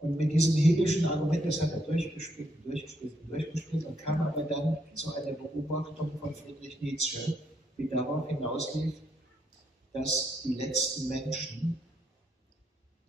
Und mit diesem hegelischen Argument, das hat er durchgespielt, durchgespielt, durchgespielt und kam aber dann zu einer Beobachtung von Friedrich Nietzsche, die darauf hinauslief, dass die letzten Menschen,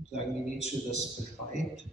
sagen wie Nietzsche das beschreibt,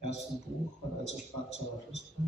ersten Buch von Also sprach Zarathustra,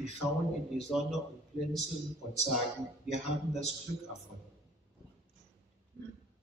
die schauen in die Sonne und blinzeln und sagen, wir haben das Glück erfunden.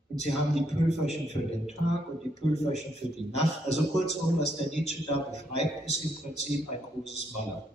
Und sie haben die Pülferchen für den Tag und die Pülferchen für die Nacht. Also kurzum, was der Nietzsche da beschreibt, ist im Prinzip ein großes Maler.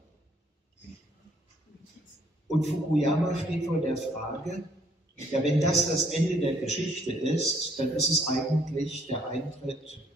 Und Fukuyama steht vor der Frage, ja, wenn das das Ende der Geschichte ist, dann ist es eigentlich der Eintritt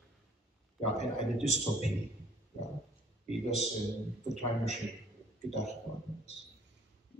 ja, in eine Dystopie, ja, wie das in The Time Machine gedacht worden ist.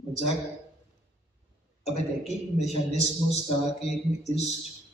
Und sagt, aber der Gegenmechanismus dagegen ist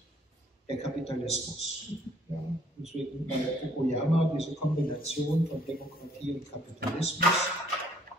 der Kapitalismus. Ja, deswegen bei Fukuyama diese Kombination von Demokratie und Kapitalismus,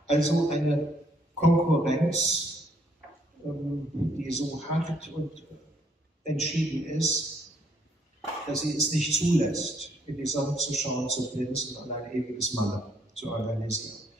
also eine Konkurrenz, ähm, die so hart und entschieden ist, dass sie es nicht zulässt, in die Sonne zu schauen, zu blinzeln und ein ewiges Maler zu organisieren.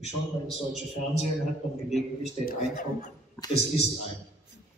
Schaut man ins deutsche Fernsehen, hat man gelegentlich den Eindruck, es ist ein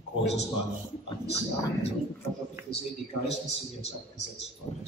großes Mal alles. Ja, also, ich habe gesehen, die Geißen sind jetzt abgesetzt worden.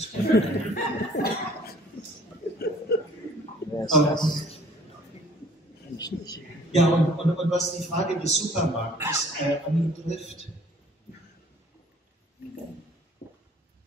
ja, und, und, und, was die Frage des Supermarktes äh, anbetrifft,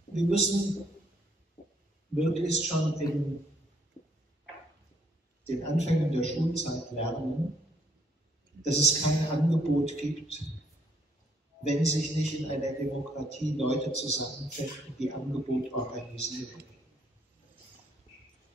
wir müssen möglichst schon in den Anfängen der Schulzeit lernen, dass es kein Angebot gibt, wenn sich nicht in einer Demokratie Leute zusammenfinden, die Angebot organisieren.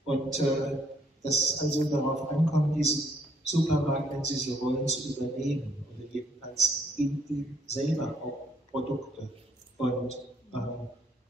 Und äh, dass es also darauf ankommt, diesen Supermarkt, wenn Sie so wollen, zu übernehmen oder jedenfalls in ihm selber auch Produkte und äh,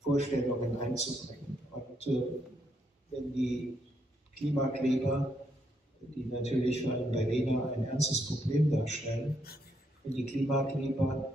Vorstellungen einzubringen. Und äh, wenn die Klimakleber die natürlich für einen Berliner ein ernstes Problem darstellen, wenn die Klimakleber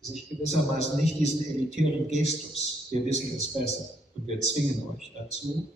sich gewissermaßen nicht diesen elitären Gestus, wir wissen es besser und wir zwingen euch dazu,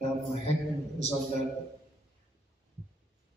ähm, hätten, sondern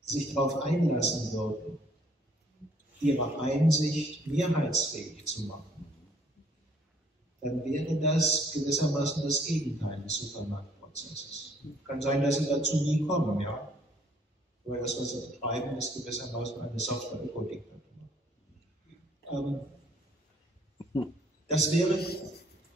sich darauf einlassen würden, ihre Einsicht mehrheitsfähig zu machen, dann wäre das gewissermaßen das Gegenteil des Supermarktprozesses. Prozesses. Kann sein, dass sie dazu nie kommen, ja. Aber das, was sie betreiben, ist gewissermaßen eine softe Ökodiktatur. Ähm, das wäre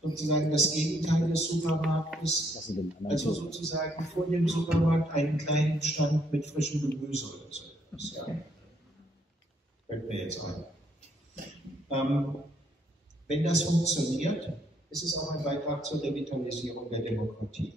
sozusagen das Gegenteil des Supermarktes, also sozusagen vor dem Supermarkt einen kleinen Stand mit frischem Gemüse oder so etwas. Ja. Fällt mir jetzt ein. Ähm, wenn das funktioniert, ist es auch ein Beitrag zur Revitalisierung der Demokratie.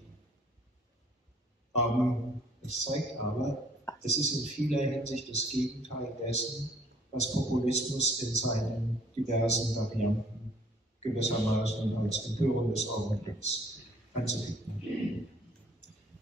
Ähm, das zeigt aber, es ist in vieler Hinsicht das Gegenteil dessen, was Populismus in seinen diversen Varianten gewissermaßen als Empörung des Augenblicks anzubieten.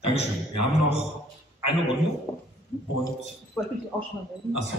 Dankeschön. Wir haben noch eine Runde und. Ich wollte mich auch schon melden. Achso.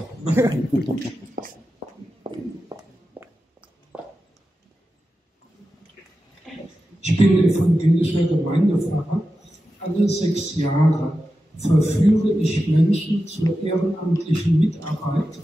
Ich bin evangelischer Gemeindepfarrer. Alle sechs Jahre verführe ich Menschen zur ehrenamtlichen Mitarbeit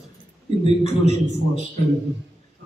in den Kirchenvorständen.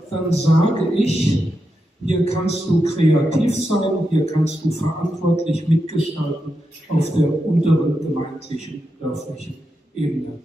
Dann sage ich, hier kannst du kreativ sein, hier kannst du verantwortlich mitgestalten auf der unteren gemeindlichen, dörflichen Ebene.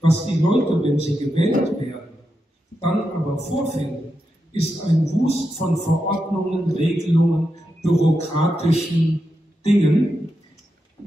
Was die Leute, wenn sie gewählt werden, dann aber vorfinden, ist ein Wust von Verordnungen, Regelungen, bürokratischen Dingen,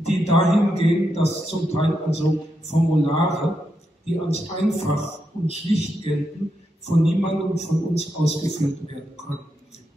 die dahin gehen, dass zum Teil also Formulare, die als einfach und schlicht gelten, von niemandem von uns ausgefüllt werden können.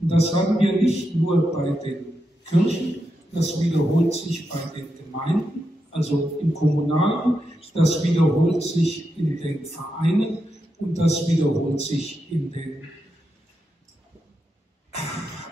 Und das haben wir nicht nur bei den Kirchen, das wiederholt sich bei den Gemeinden, also im Kommunalen, das wiederholt sich in den Vereinen und das wiederholt sich in den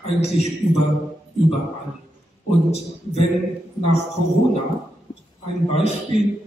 eigentlich über, überall. Und wenn nach Corona ein Beispiel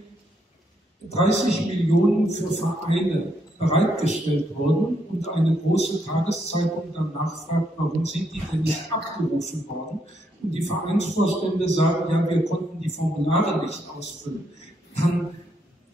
30 Millionen für Vereine bereitgestellt wurden und eine große Tageszeitung dann nachfragt, warum sind die denn nicht abgerufen worden? Und die Vereinsvorstände sagen, ja, wir konnten die Formulare nicht ausfüllen. Dann,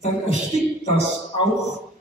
dann erstickt das auch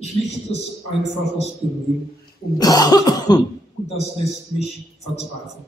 schlichtes, einfaches Bemühen um Und das lässt mich verzweifeln.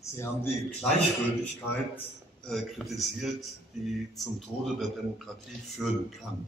Sie haben die Gleichgültigkeit äh, kritisiert, die zum Tode der Demokratie führen kann.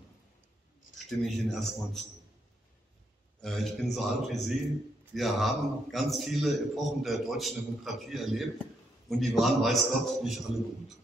Stimme ich Ihnen erstmal zu. Äh, ich bin so alt wie Sie. Wir haben ganz viele Epochen der deutschen Demokratie erlebt und die waren, weiß Gott, nicht alle gut.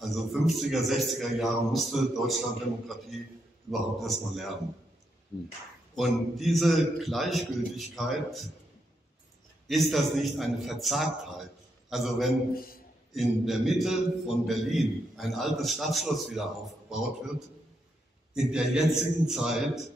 Also 50er, 60er Jahre musste Deutschland Demokratie überhaupt erstmal lernen. Und diese Gleichgültigkeit, ist das nicht eine Verzagtheit? Also wenn in der Mitte von Berlin ein altes Stadtschloss wieder aufgebaut wird, in der jetzigen Zeit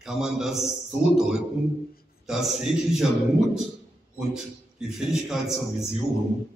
kann man das so deuten, dass jeglicher Mut und die Fähigkeit zur Vision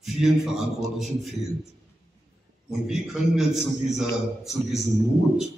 vielen Verantwortlichen fehlt. Und wie können wir zu, dieser, zu diesem Mut,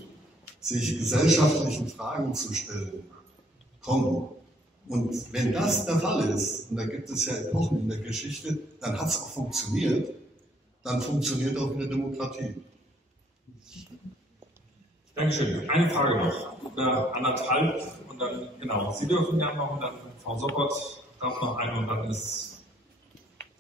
sich gesellschaftlichen Fragen zu stellen, kommen? Und wenn das der Fall ist, und da gibt es ja Epochen in der Geschichte, dann hat es auch funktioniert, dann funktioniert auch eine Demokratie. Dankeschön. Eine Frage noch, oder anderthalb, und dann, genau, Sie dürfen ja noch, und dann Frau Soppert darf noch eine, und dann ist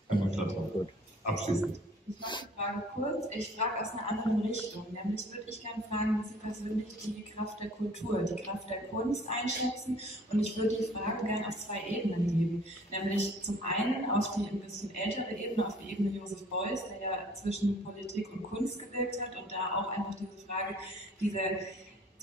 Herr Möckler abschließend. Ich mache die Frage kurz. Ich frage aus einer anderen Richtung. Nämlich würde ich gerne fragen, wie Sie persönlich die Kraft der Kultur, die Kraft der Kunst einschätzen. Und ich würde die Frage gerne auf zwei Ebenen geben. Nämlich zum einen auf die ein bisschen ältere Ebene, auf die Ebene Josef Beuys, der ja zwischen Politik und Kunst gewirkt hat und da auch einfach diese Frage dieser,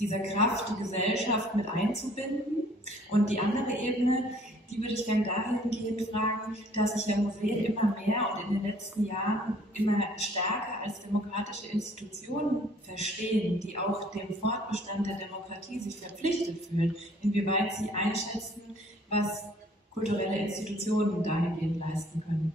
dieser Kraft, die Gesellschaft mit einzubinden. Und die andere Ebene, die würde ich gerne dahingehend fragen, dass sich ja Museen immer mehr und in den letzten Jahren immer stärker als demokratische Institutionen verstehen, die auch dem Fortbestand der Demokratie sich verpflichtet fühlen, inwieweit sie einschätzen, was kulturelle Institutionen dahingehend leisten können.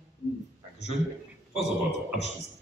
Dankeschön. Frau Sobot, abschließend.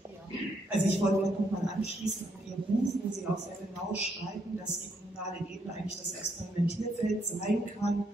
Also ich wollte mich nochmal anschließen an Ihr Buch, wo Sie auch sehr genau schreiben, dass die kommunale Ebene eigentlich das Experimentierfeld sein kann,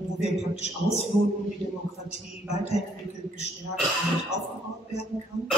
wo wir praktisch ausloten, wie Demokratie weiterentwickelt, gestärkt und aufgebaut werden kann.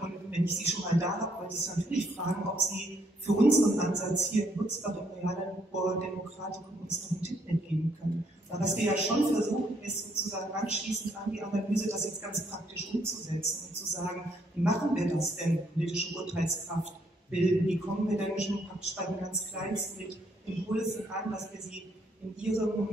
Und wenn ich Sie schon mal da habe, wollte ich Sie natürlich fragen, ob Sie für unseren Ansatz hier in Nutzbach im realen Demokratikum uns noch einen Tipp mitgeben können. Weil was wir ja schon versuchen, ist sozusagen anschließend an die Analyse das jetzt ganz praktisch umzusetzen und zu sagen, wie machen wir das denn, politische Urteilskraft bilden, wie kommen wir denn schon praktisch bei den ganz Kleinsten mit Impulsen an, dass wir sie in ihrem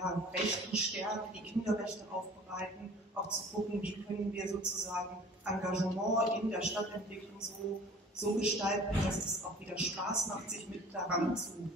ja, Rechten stärken, die Kinderrechte aufbereiten, auch zu gucken, wie können wir sozusagen Engagement in der Stadtentwicklung so, so gestalten, dass es auch wieder Spaß macht, sich mit daran zu,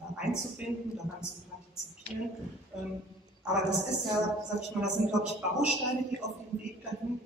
äh, einzubinden, daran zu partizipieren. Ähm, aber das ist ja, sag ich mal, das sind, glaube ich, Bausteine, die auf dem Weg dahin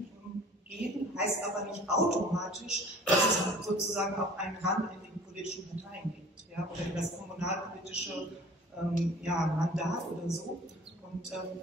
gehen, heißt aber nicht automatisch, dass es sozusagen auch einen Rand in den politischen Parteien gibt ja, oder in das kommunalpolitische ähm, ja, Mandat oder so. Und ähm,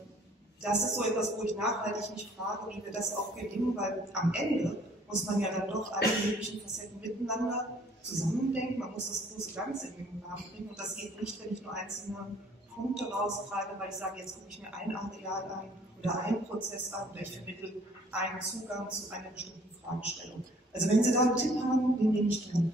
das ist so etwas, wo ich nachhaltig mich frage, wie wir das auch gelingen, weil am Ende muss man ja dann doch alle möglichen Facetten miteinander zusammendenken. Man muss das große Ganze in den Rahmen bringen und das geht nicht, wenn ich nur einzelne Punkte rausgreife, weil ich sage, jetzt gucke ich mir ein Areal an oder einen Prozess an oder ich vermittle einen Zugang zu einer bestimmten Fragestellung. Also wenn Sie da einen Tipp haben, den nehme ich gerne.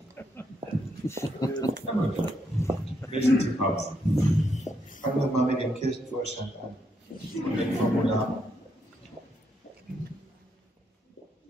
Haben Sie? Fangen wir mal mit dem Kirchenvorstand an und dem Formular.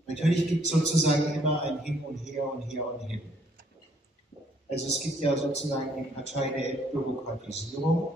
Natürlich gibt es sozusagen immer ein Hin und Her und Her und Hin. Also es gibt ja sozusagen die Partei der Entbürokratisierung,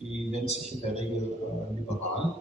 die nennt sich in der Regel äh, liberal.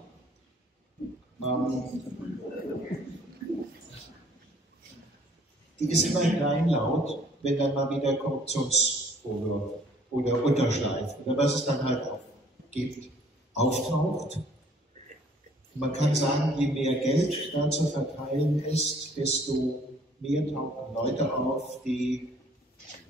Ähm, die ist immer kleinlaut, wenn dann mal wieder Korruptionsvorwürfe oder Unterschleifen oder was es dann halt auch gibt, auftaucht. Man kann sagen, je mehr Geld da zu verteilen ist, desto mehr tauchen Leute auf, die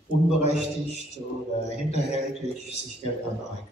unberechtigt oder hinterhältig sich Geld aneignen.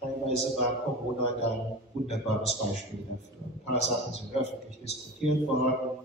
Teilweise war Corona da ein wunderbares Beispiel dafür. Ein paar Sachen sind öffentlich diskutiert worden,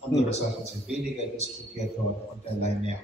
andere Sachen sind weniger diskutiert worden und derlei mehr.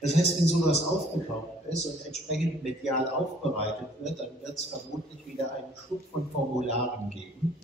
Das heißt, wenn sowas aufgetaucht ist und entsprechend medial aufbereitet wird, dann wird es vermutlich wieder einen Schub von Formularen geben,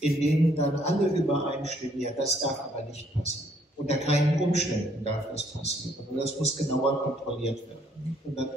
in denen dann alle übereinstimmen, ja, das darf aber nicht passieren. Unter keinen Umständen darf das passieren. Und das muss genauer kontrolliert werden. Und dann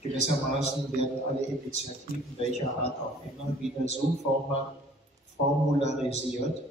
gewissermaßen werden alle Initiativen, welcher Art auch immer, wieder so formularisiert,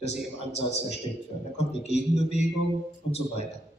dass sie im Ansatz erstickt werden. Da kommt eine Gegenbewegung und so weiter.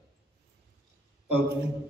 Ähm,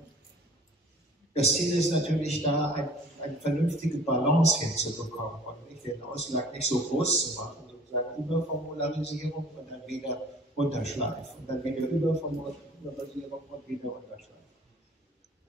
das Ziel ist natürlich da, ein, eine vernünftige Balance hinzubekommen und nicht den Auslag nicht so groß zu machen, sozusagen Überformularisierung und dann wieder Unterschleif und dann wieder Überformularisierung und wieder Unterschleif.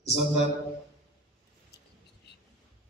Sondern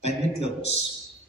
ein mittleres,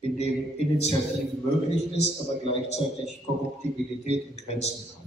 in dem Initiative möglich ist, aber gleichzeitig Korruptibilität in Grenzen halten.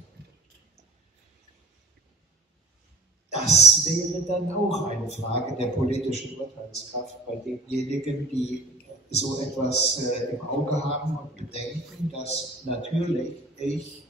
Das wäre dann auch eine Frage der politischen Urteilskraft bei denjenigen, die so etwas äh, im Auge haben und bedenken, dass natürlich ich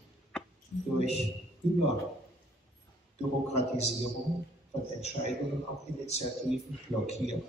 durch Überbürokratisierung von Entscheidungen auch Initiativen blockiere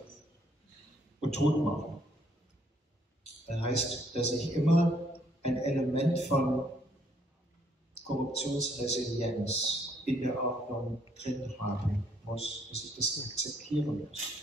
und tot machen. Das heißt, dass ich immer ein Element von Korruptionsresilienz in der Ordnung drin haben muss, dass ich das akzeptieren muss.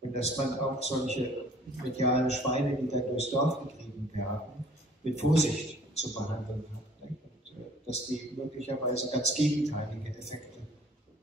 Und dass man auch solche medialen Schweine, die dann durchs Dorf getrieben werden, mit Vorsicht zu behandeln hat. Und äh, dass die möglicherweise ganz gegenteilige Effekte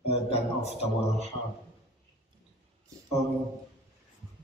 äh, dann auf Dauer haben. Ähm,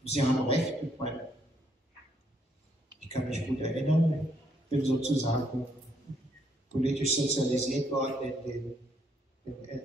Sie haben recht, ich meine, ich kann mich gut erinnern, ich bin sozusagen politisch sozialisiert worden in, den,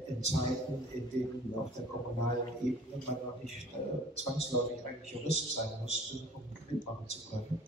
in, Zeiten, in denen auf der kommunalen Ebene man noch nicht äh, zwangsläufig eigentlich Jurist sein musste, um mitmachen zu können.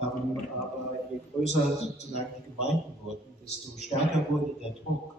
Ähm, aber je größer sozusagen die Gemeinden wurden, desto stärker wurde der Druck,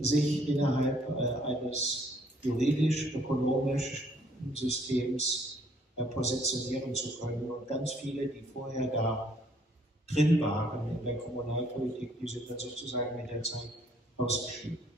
sich innerhalb äh, eines juridisch-ökonomisch Systems äh, positionieren zu können. Und ganz viele, die vorher da drin waren in der Kommunalpolitik, die sind dann sozusagen mit der Zeit ausgeschieden.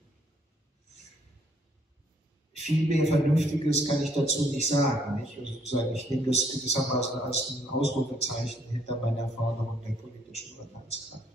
Viel mehr Vernünftiges kann ich dazu nicht sagen. Nicht? Also ich nehme das gewissermaßen als ein Ausrufezeichen hinter meiner Forderung der politischen Urteilskraft.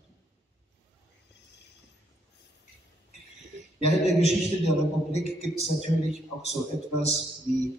Ja, in der Geschichte der Republik gibt es natürlich auch so etwas wie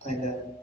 eine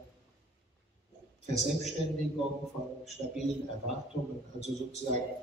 Verselbstständigung von stabilen Erwartungen, also sozusagen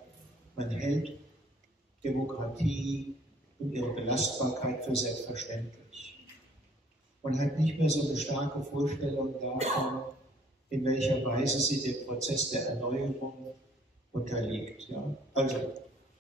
man hält Demokratie und ihre Belastbarkeit für selbstverständlich und hat nicht mehr so eine starke Vorstellung davon, in welcher Weise sie dem Prozess der Erneuerung unterliegt. Ja? Also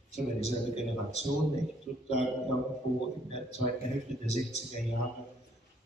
sind wir dieselbe Generation, nicht? sozusagen irgendwo in der zweiten Hälfte der 60er Jahre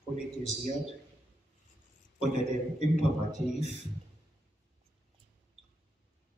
politisiert unter dem Imperativ,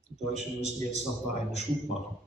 die Deutschen müssen jetzt noch mal einen Schub machen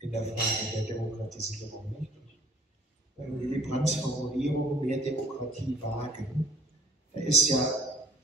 in der Frage der Demokratisierung. Nicht? Die Brandts Formulierung, mehr Demokratie wagen, da ist ja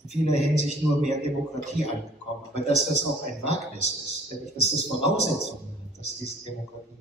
in vieler Hinsicht nur mehr Demokratie angekommen. Aber dass das auch ein Wagnis ist, nämlich dass das Voraussetzungen hat, dass diese Demokratie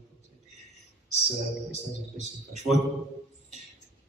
das äh, ist natürlich ein bisschen verschwunden.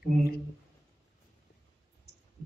Hm.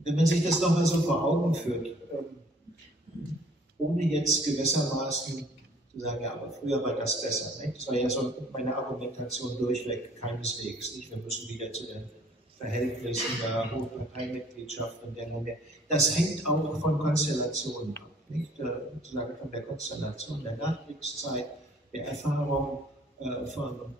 Wenn man sich das nochmal so vor Augen führt, ähm, ohne jetzt gewissermaßen zu sagen, ja, aber früher war das besser. Nicht? Das war ja so meine Argumentation durchweg, keineswegs. Nicht? Wir müssen wieder zu den Verhältnissen der hohen Parteimitgliedschaft und der mehr. Das hängt auch von Konstellationen ab. Nicht? Äh, sozusagen von der Konstellation der Nachkriegszeit, der Erfahrung äh, von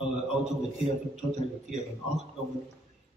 äh, autoritären, totalitären Ordnungen,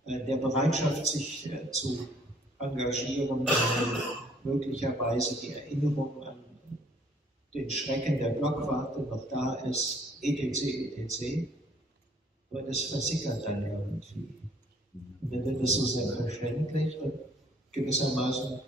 der Bereitschaft, sich zu engagieren, möglicherweise die Erinnerung den Schrecken der Blockwarte noch da ist, etc., etc. Aber das versickert dann irgendwie. Und dann wird es so selbstverständlich und gewissermaßen,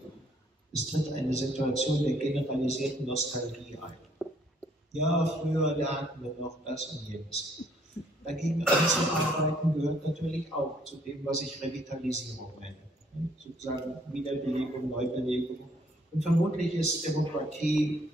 es tritt eine Situation der generalisierten Nostalgie ein. Ja, früher lernten wir noch das und jenes. Dagegen anzuarbeiten gehört natürlich auch zu dem, was ich Revitalisierung nenne. Sozusagen Wiederbelebung, Neubelebung. Und vermutlich ist Demokratie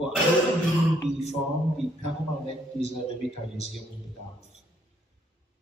vor allem die Form, die permanent dieser Revitalisierung bedarf.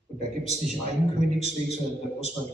Und da gibt es nicht einen Königsweg, sondern da muss man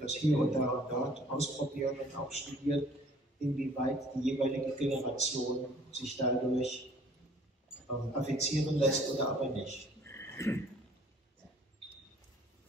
das hier und da und dort ausprobieren und auch studieren, inwieweit die jeweilige Generation sich dadurch ähm, affizieren lässt oder aber nicht.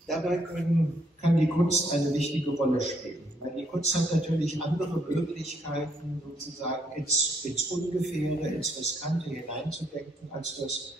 Dabei können, kann die Kunst eine wichtige Rolle spielen, weil die Kunst hat natürlich andere Möglichkeiten, sozusagen ins, ins Ungefähre, ins Riskante hineinzudenken, als das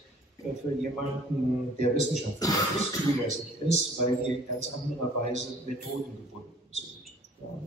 für jemanden, der wissenschaftlich zulässig ist, weil die in ganz anderer Weise Methoden gebunden sind. Ja.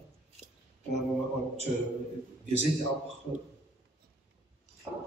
Ähm, und äh, wir sind auch äh,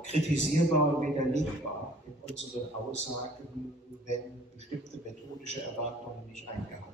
kritisierbar und widerlegbar in unseren Aussagen, wenn bestimmte methodische Erwartungen nicht eingehalten werden.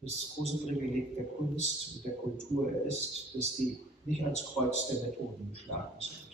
Das große Privileg der Kunst und der Kultur ist, dass die nicht ans Kreuz der Methoden geschlagen sind.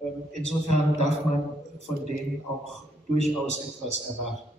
Ähm, insofern darf man von denen auch durchaus etwas erwarten.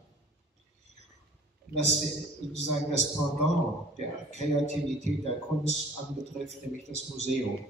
Was sozusagen das Pendant der Kreativität der Kunst anbetrifft, nämlich das Museum,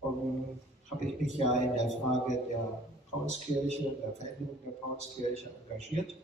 um, habe ich mich ja in der Frage der Paulskirche, der Veränderung der Paulskirche engagiert.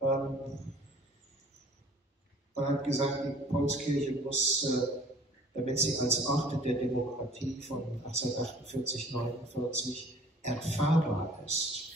Ähm, man hat gesagt, die Paulskirche muss äh, damit sie als Ort der Demokratie von 1848, 49 erfahrbar ist,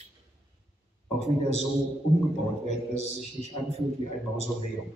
auch wieder so umgebaut werden, dass es sich nicht anfühlt wie ein Mausoleum,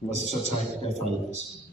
was zurzeit der Fall ist.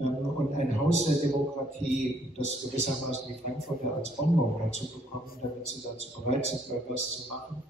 Ähm, und ein Haus der Demokratie, das gewissermaßen die Frankfurter als Bonbon dazu bekommen, damit sie dazu bereit sind, etwas zu machen,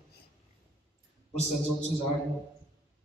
muss dann sozusagen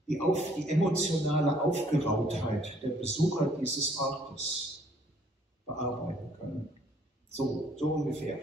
die, auf, die emotionale Aufgerautheit der Besucher dieses Ortes bearbeiten können. So, so ungefähr.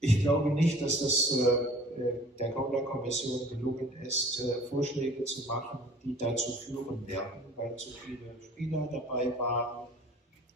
Ich glaube nicht, dass das äh, äh der Gauder-Kommission gelungen ist, äh, Vorschläge zu machen, die dazu führen werden, weil zu viele Spieler dabei waren,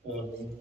ähm,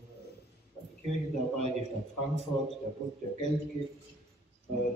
die Kirche dabei, die Stadt Frankfurt, der Bund, der Geld gibt, äh,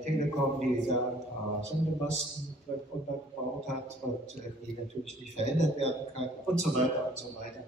Telekom, die da ein paar Sendemasten untergebaut hat und äh, die natürlich nicht verändert werden kann und so weiter und so weiter.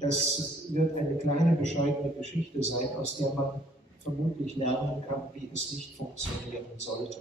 Das wird eine kleine, bescheidene Geschichte sein, aus der man vermutlich lernen kann, wie es nicht funktionieren sollte.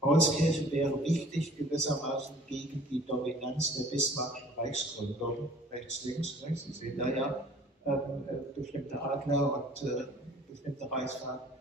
Paulskirche wäre wichtig gewissermaßen gegen die Dominanz der Bismarckischen Reichsgründung, rechts-links, rechts, Sie sehen da ja ähm, äh, bestimmte Adler und äh, bestimmte Reichsfahrten äh,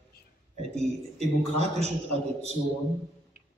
die demokratische Tradition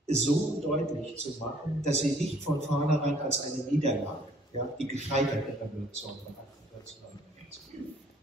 so deutlich zu machen, dass sie nicht von vornherein als eine Niederlage, ja, die gescheiterte Revolution von 1849,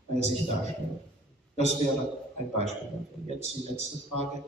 äh, sich darstellt. Das wäre ein Beispiel dafür. Jetzt die letzte Frage,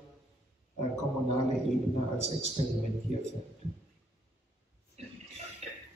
äh, kommunale Ebene als Experimentierfeld.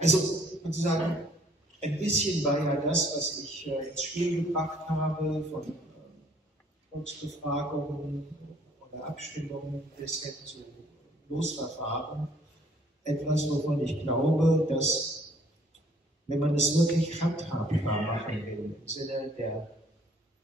Also sozusagen, ein bisschen war ja das, was ich äh, ins Spiel gebracht habe, von Volksbefragungen oder Abstimmungen bis hin zu Losverfahren, etwas, wovon ich glaube, dass, wenn man es wirklich handhabbar machen will, im Sinne der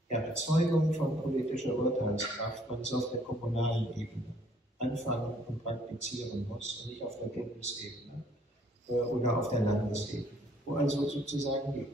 Erzeugung von politischer Urteilskraft, man es auf der kommunalen Ebene anfangen und praktizieren muss und nicht auf der Bundesebene äh, oder auf der Landesebene. Wo also sozusagen die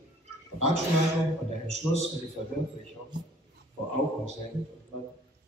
Ratschlagung und der Entschluss und die Verwirklichung vor Augen sind und man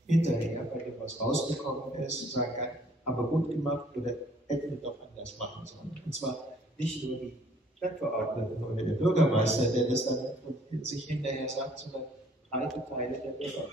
hinterher, bei dem was rausgekommen ist, sagen kann, aber gut gemacht oder hätten wir doch anders machen sollen. Und zwar nicht nur die Stadtverordneten oder der Bürgermeister, der das dann sich hinterher sagt, sondern breite Teile der Bürger.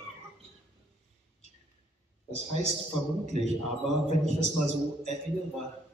Das heißt vermutlich aber, wenn ich das mal so erinnere,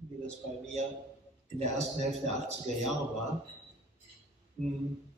wie das bei mir in der ersten Hälfte der 80er Jahre war, hm,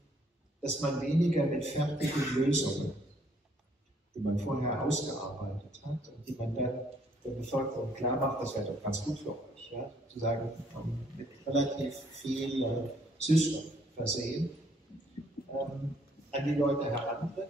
dass man weniger mit fertigen Lösungen, die man vorher ausgearbeitet hat und die man dann der Bevölkerung klar macht, das wäre doch ganz gut für euch, ja, sozusagen mit relativ viel äh, Süßstoff versehen, ähm, an die Leute herantritt,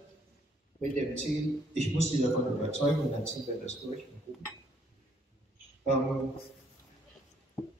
mit dem Ziel, ich muss die davon überzeugen dann ziehen wir das durch und gut. Ähm,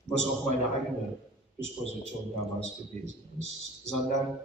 was auch meine eigene Disposition damals gewesen ist, sondern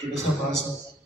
gewissermaßen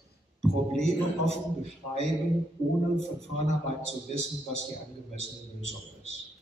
Probleme offen beschreiben, ohne von vornherein zu wissen, was die angemessene Lösung ist.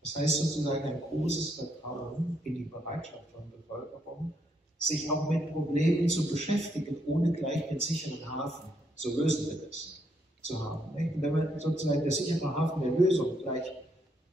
Das heißt sozusagen ein großes Vertrauen in die Bereitschaft von Bevölkerung, sich auch mit Problemen zu beschäftigen, ohne gleich den sicheren Hafen, so lösen wir das, zu haben. Und wenn man sozusagen der sichere Hafen der Lösung gleich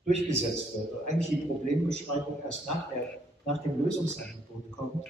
durchgesetzt wird und eigentlich die Problembeschreibung erst nach, der, nach dem Lösungsangebot kommt,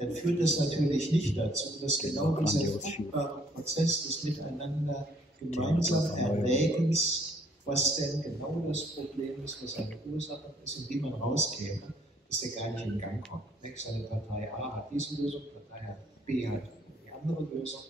dann führt es natürlich nicht dazu, dass genau dieser fruchtbare Prozess des Miteinander gemeinsam Erwägens, was denn genau das Problem ist, was eine Ursache ist und wie man rauskäme, dass der gar nicht in Gang kommt. Seine Partei A hat diese Lösung, Partei B hat die andere Lösung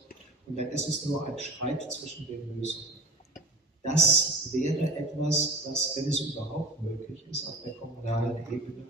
und dann ist es nur ein Streit zwischen den Lösungen. Das wäre etwas, was, wenn es überhaupt möglich ist, auf der kommunalen Ebene,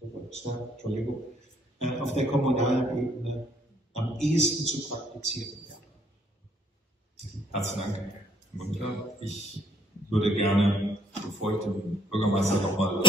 Entschuldigung, äh, auf der kommunalen Ebene am ehesten zu praktizieren wäre. Herzlichen Dank, Herr Münkler. Ich würde gerne, bevor ich dem Bürgermeister nochmal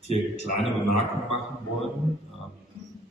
vier kleine Bemerkungen machen wollen. Ähm,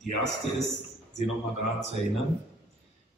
die erste ist, Sie nochmal daran zu erinnern,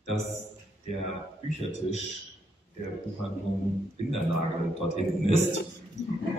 dass der Büchertisch der Buchhandlung Binderlage dort hinten ist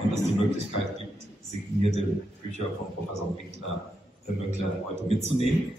und es die Möglichkeit gibt, signierte Bücher von Professor Winkler Möckler heute mitzunehmen.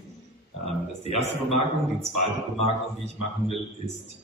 Ähm, das ist die erste Bemerkung. Die zweite Bemerkung, die ich machen will, ist,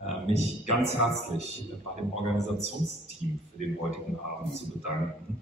äh, mich ganz herzlich bei dem Organisationsteam für den heutigen Abend zu bedanken.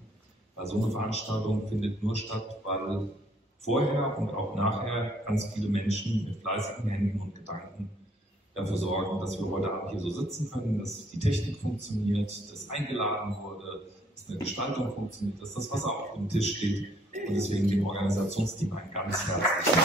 Weil so eine Veranstaltung findet nur statt, weil vorher und auch nachher ganz viele Menschen mit fleißigen Händen und Gedanken dafür sorgen, dass wir heute Abend hier so sitzen können, dass die Technik funktioniert, dass eingeladen wurde, dass eine Gestaltung funktioniert, dass das Wasser auf dem Tisch steht und deswegen dem Organisationsteam ein ganz herzliches.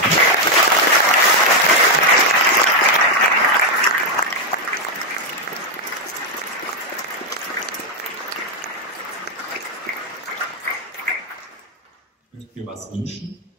Ich mir was wünschen.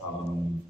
Ähm,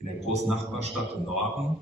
in der großen Nachbarstadt im Norden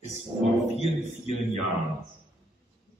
ist vor vielen, vielen Jahren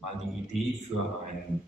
mal die Idee für einen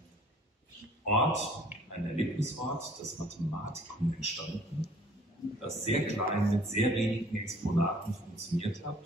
Ort, ein Erlebnisort, das Mathematikum, entstanden, das sehr klein mit sehr wenigen Exponaten funktioniert hat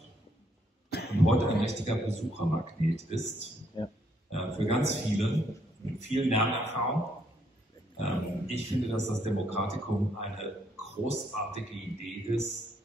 und heute ein richtiger Besuchermagnet ist ja. äh, für ganz viele, mit viel Lernerfahrung. Ähm, ich finde, dass das Demokratikum eine großartige Idee ist,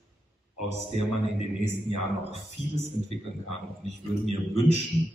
aus der man in den nächsten Jahren noch vieles entwickeln kann. Und ich würde mir wünschen,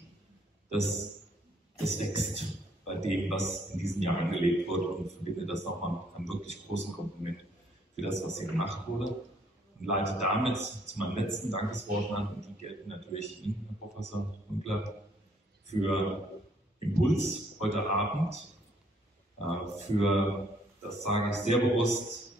dass es wächst bei dem, was in diesem Jahr angelegt wurde und verbinde das nochmal mit einem wirklich großen Kompliment für das, was hier gemacht wurde. Und leite damit zu meinem letzten Dankeswort an und die gelten natürlich Ihnen, Herr Professor. Hundler, für Impuls heute Abend, äh, für, das sage ich sehr bewusst,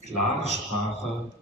klare Sprache,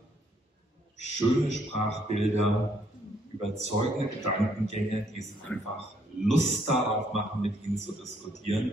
schöne Sprachbilder, überzeugende Gedankengänge, die es einfach Lust darauf machen, mit Ihnen zu diskutieren.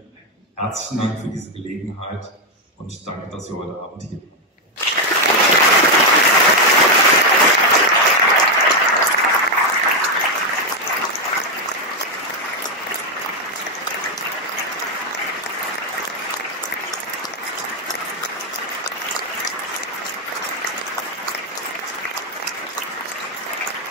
Herzlichen Dank für diese Gelegenheit und danke, dass Sie heute Abend hier sind.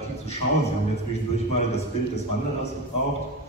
Demokratie zu schauen. Sie haben ja zwischendurch mal das Bild des Wanderers gebraucht.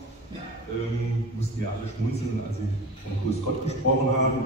Ähm, mussten ja alle schmunzeln, als Sie von Grüß Gott gesprochen haben.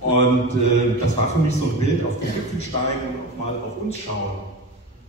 Und äh, das war für mich so ein Bild auf den Gipfel steigen und mal auf uns schauen.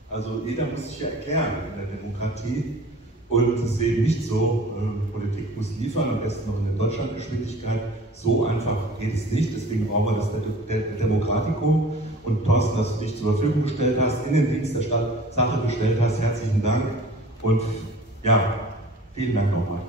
Also jeder muss sich ja erklären in der Demokratie. Und es sehe nicht so, äh, Politik muss liefern, am besten noch in der Deutschlandgeschwindigkeit. So einfach geht es nicht, deswegen brauchen wir das Demokratikum. Und Thorsten, dass du dich zur Verfügung gestellt hast, in den Dienst der Stadt Sache gestellt hast, herzlichen Dank. Und ja, vielen Dank nochmal.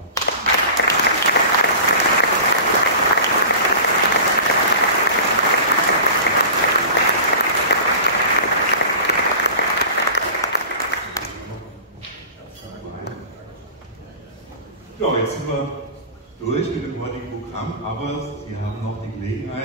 aber Sie haben noch die Gelegenheit,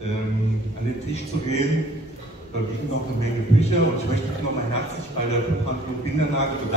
ähm, an den Tisch zu gehen. Da liegen noch eine Menge Bücher und ich möchte mich nochmal herzlich bei der Buchhandlung Bindernagel bedanken.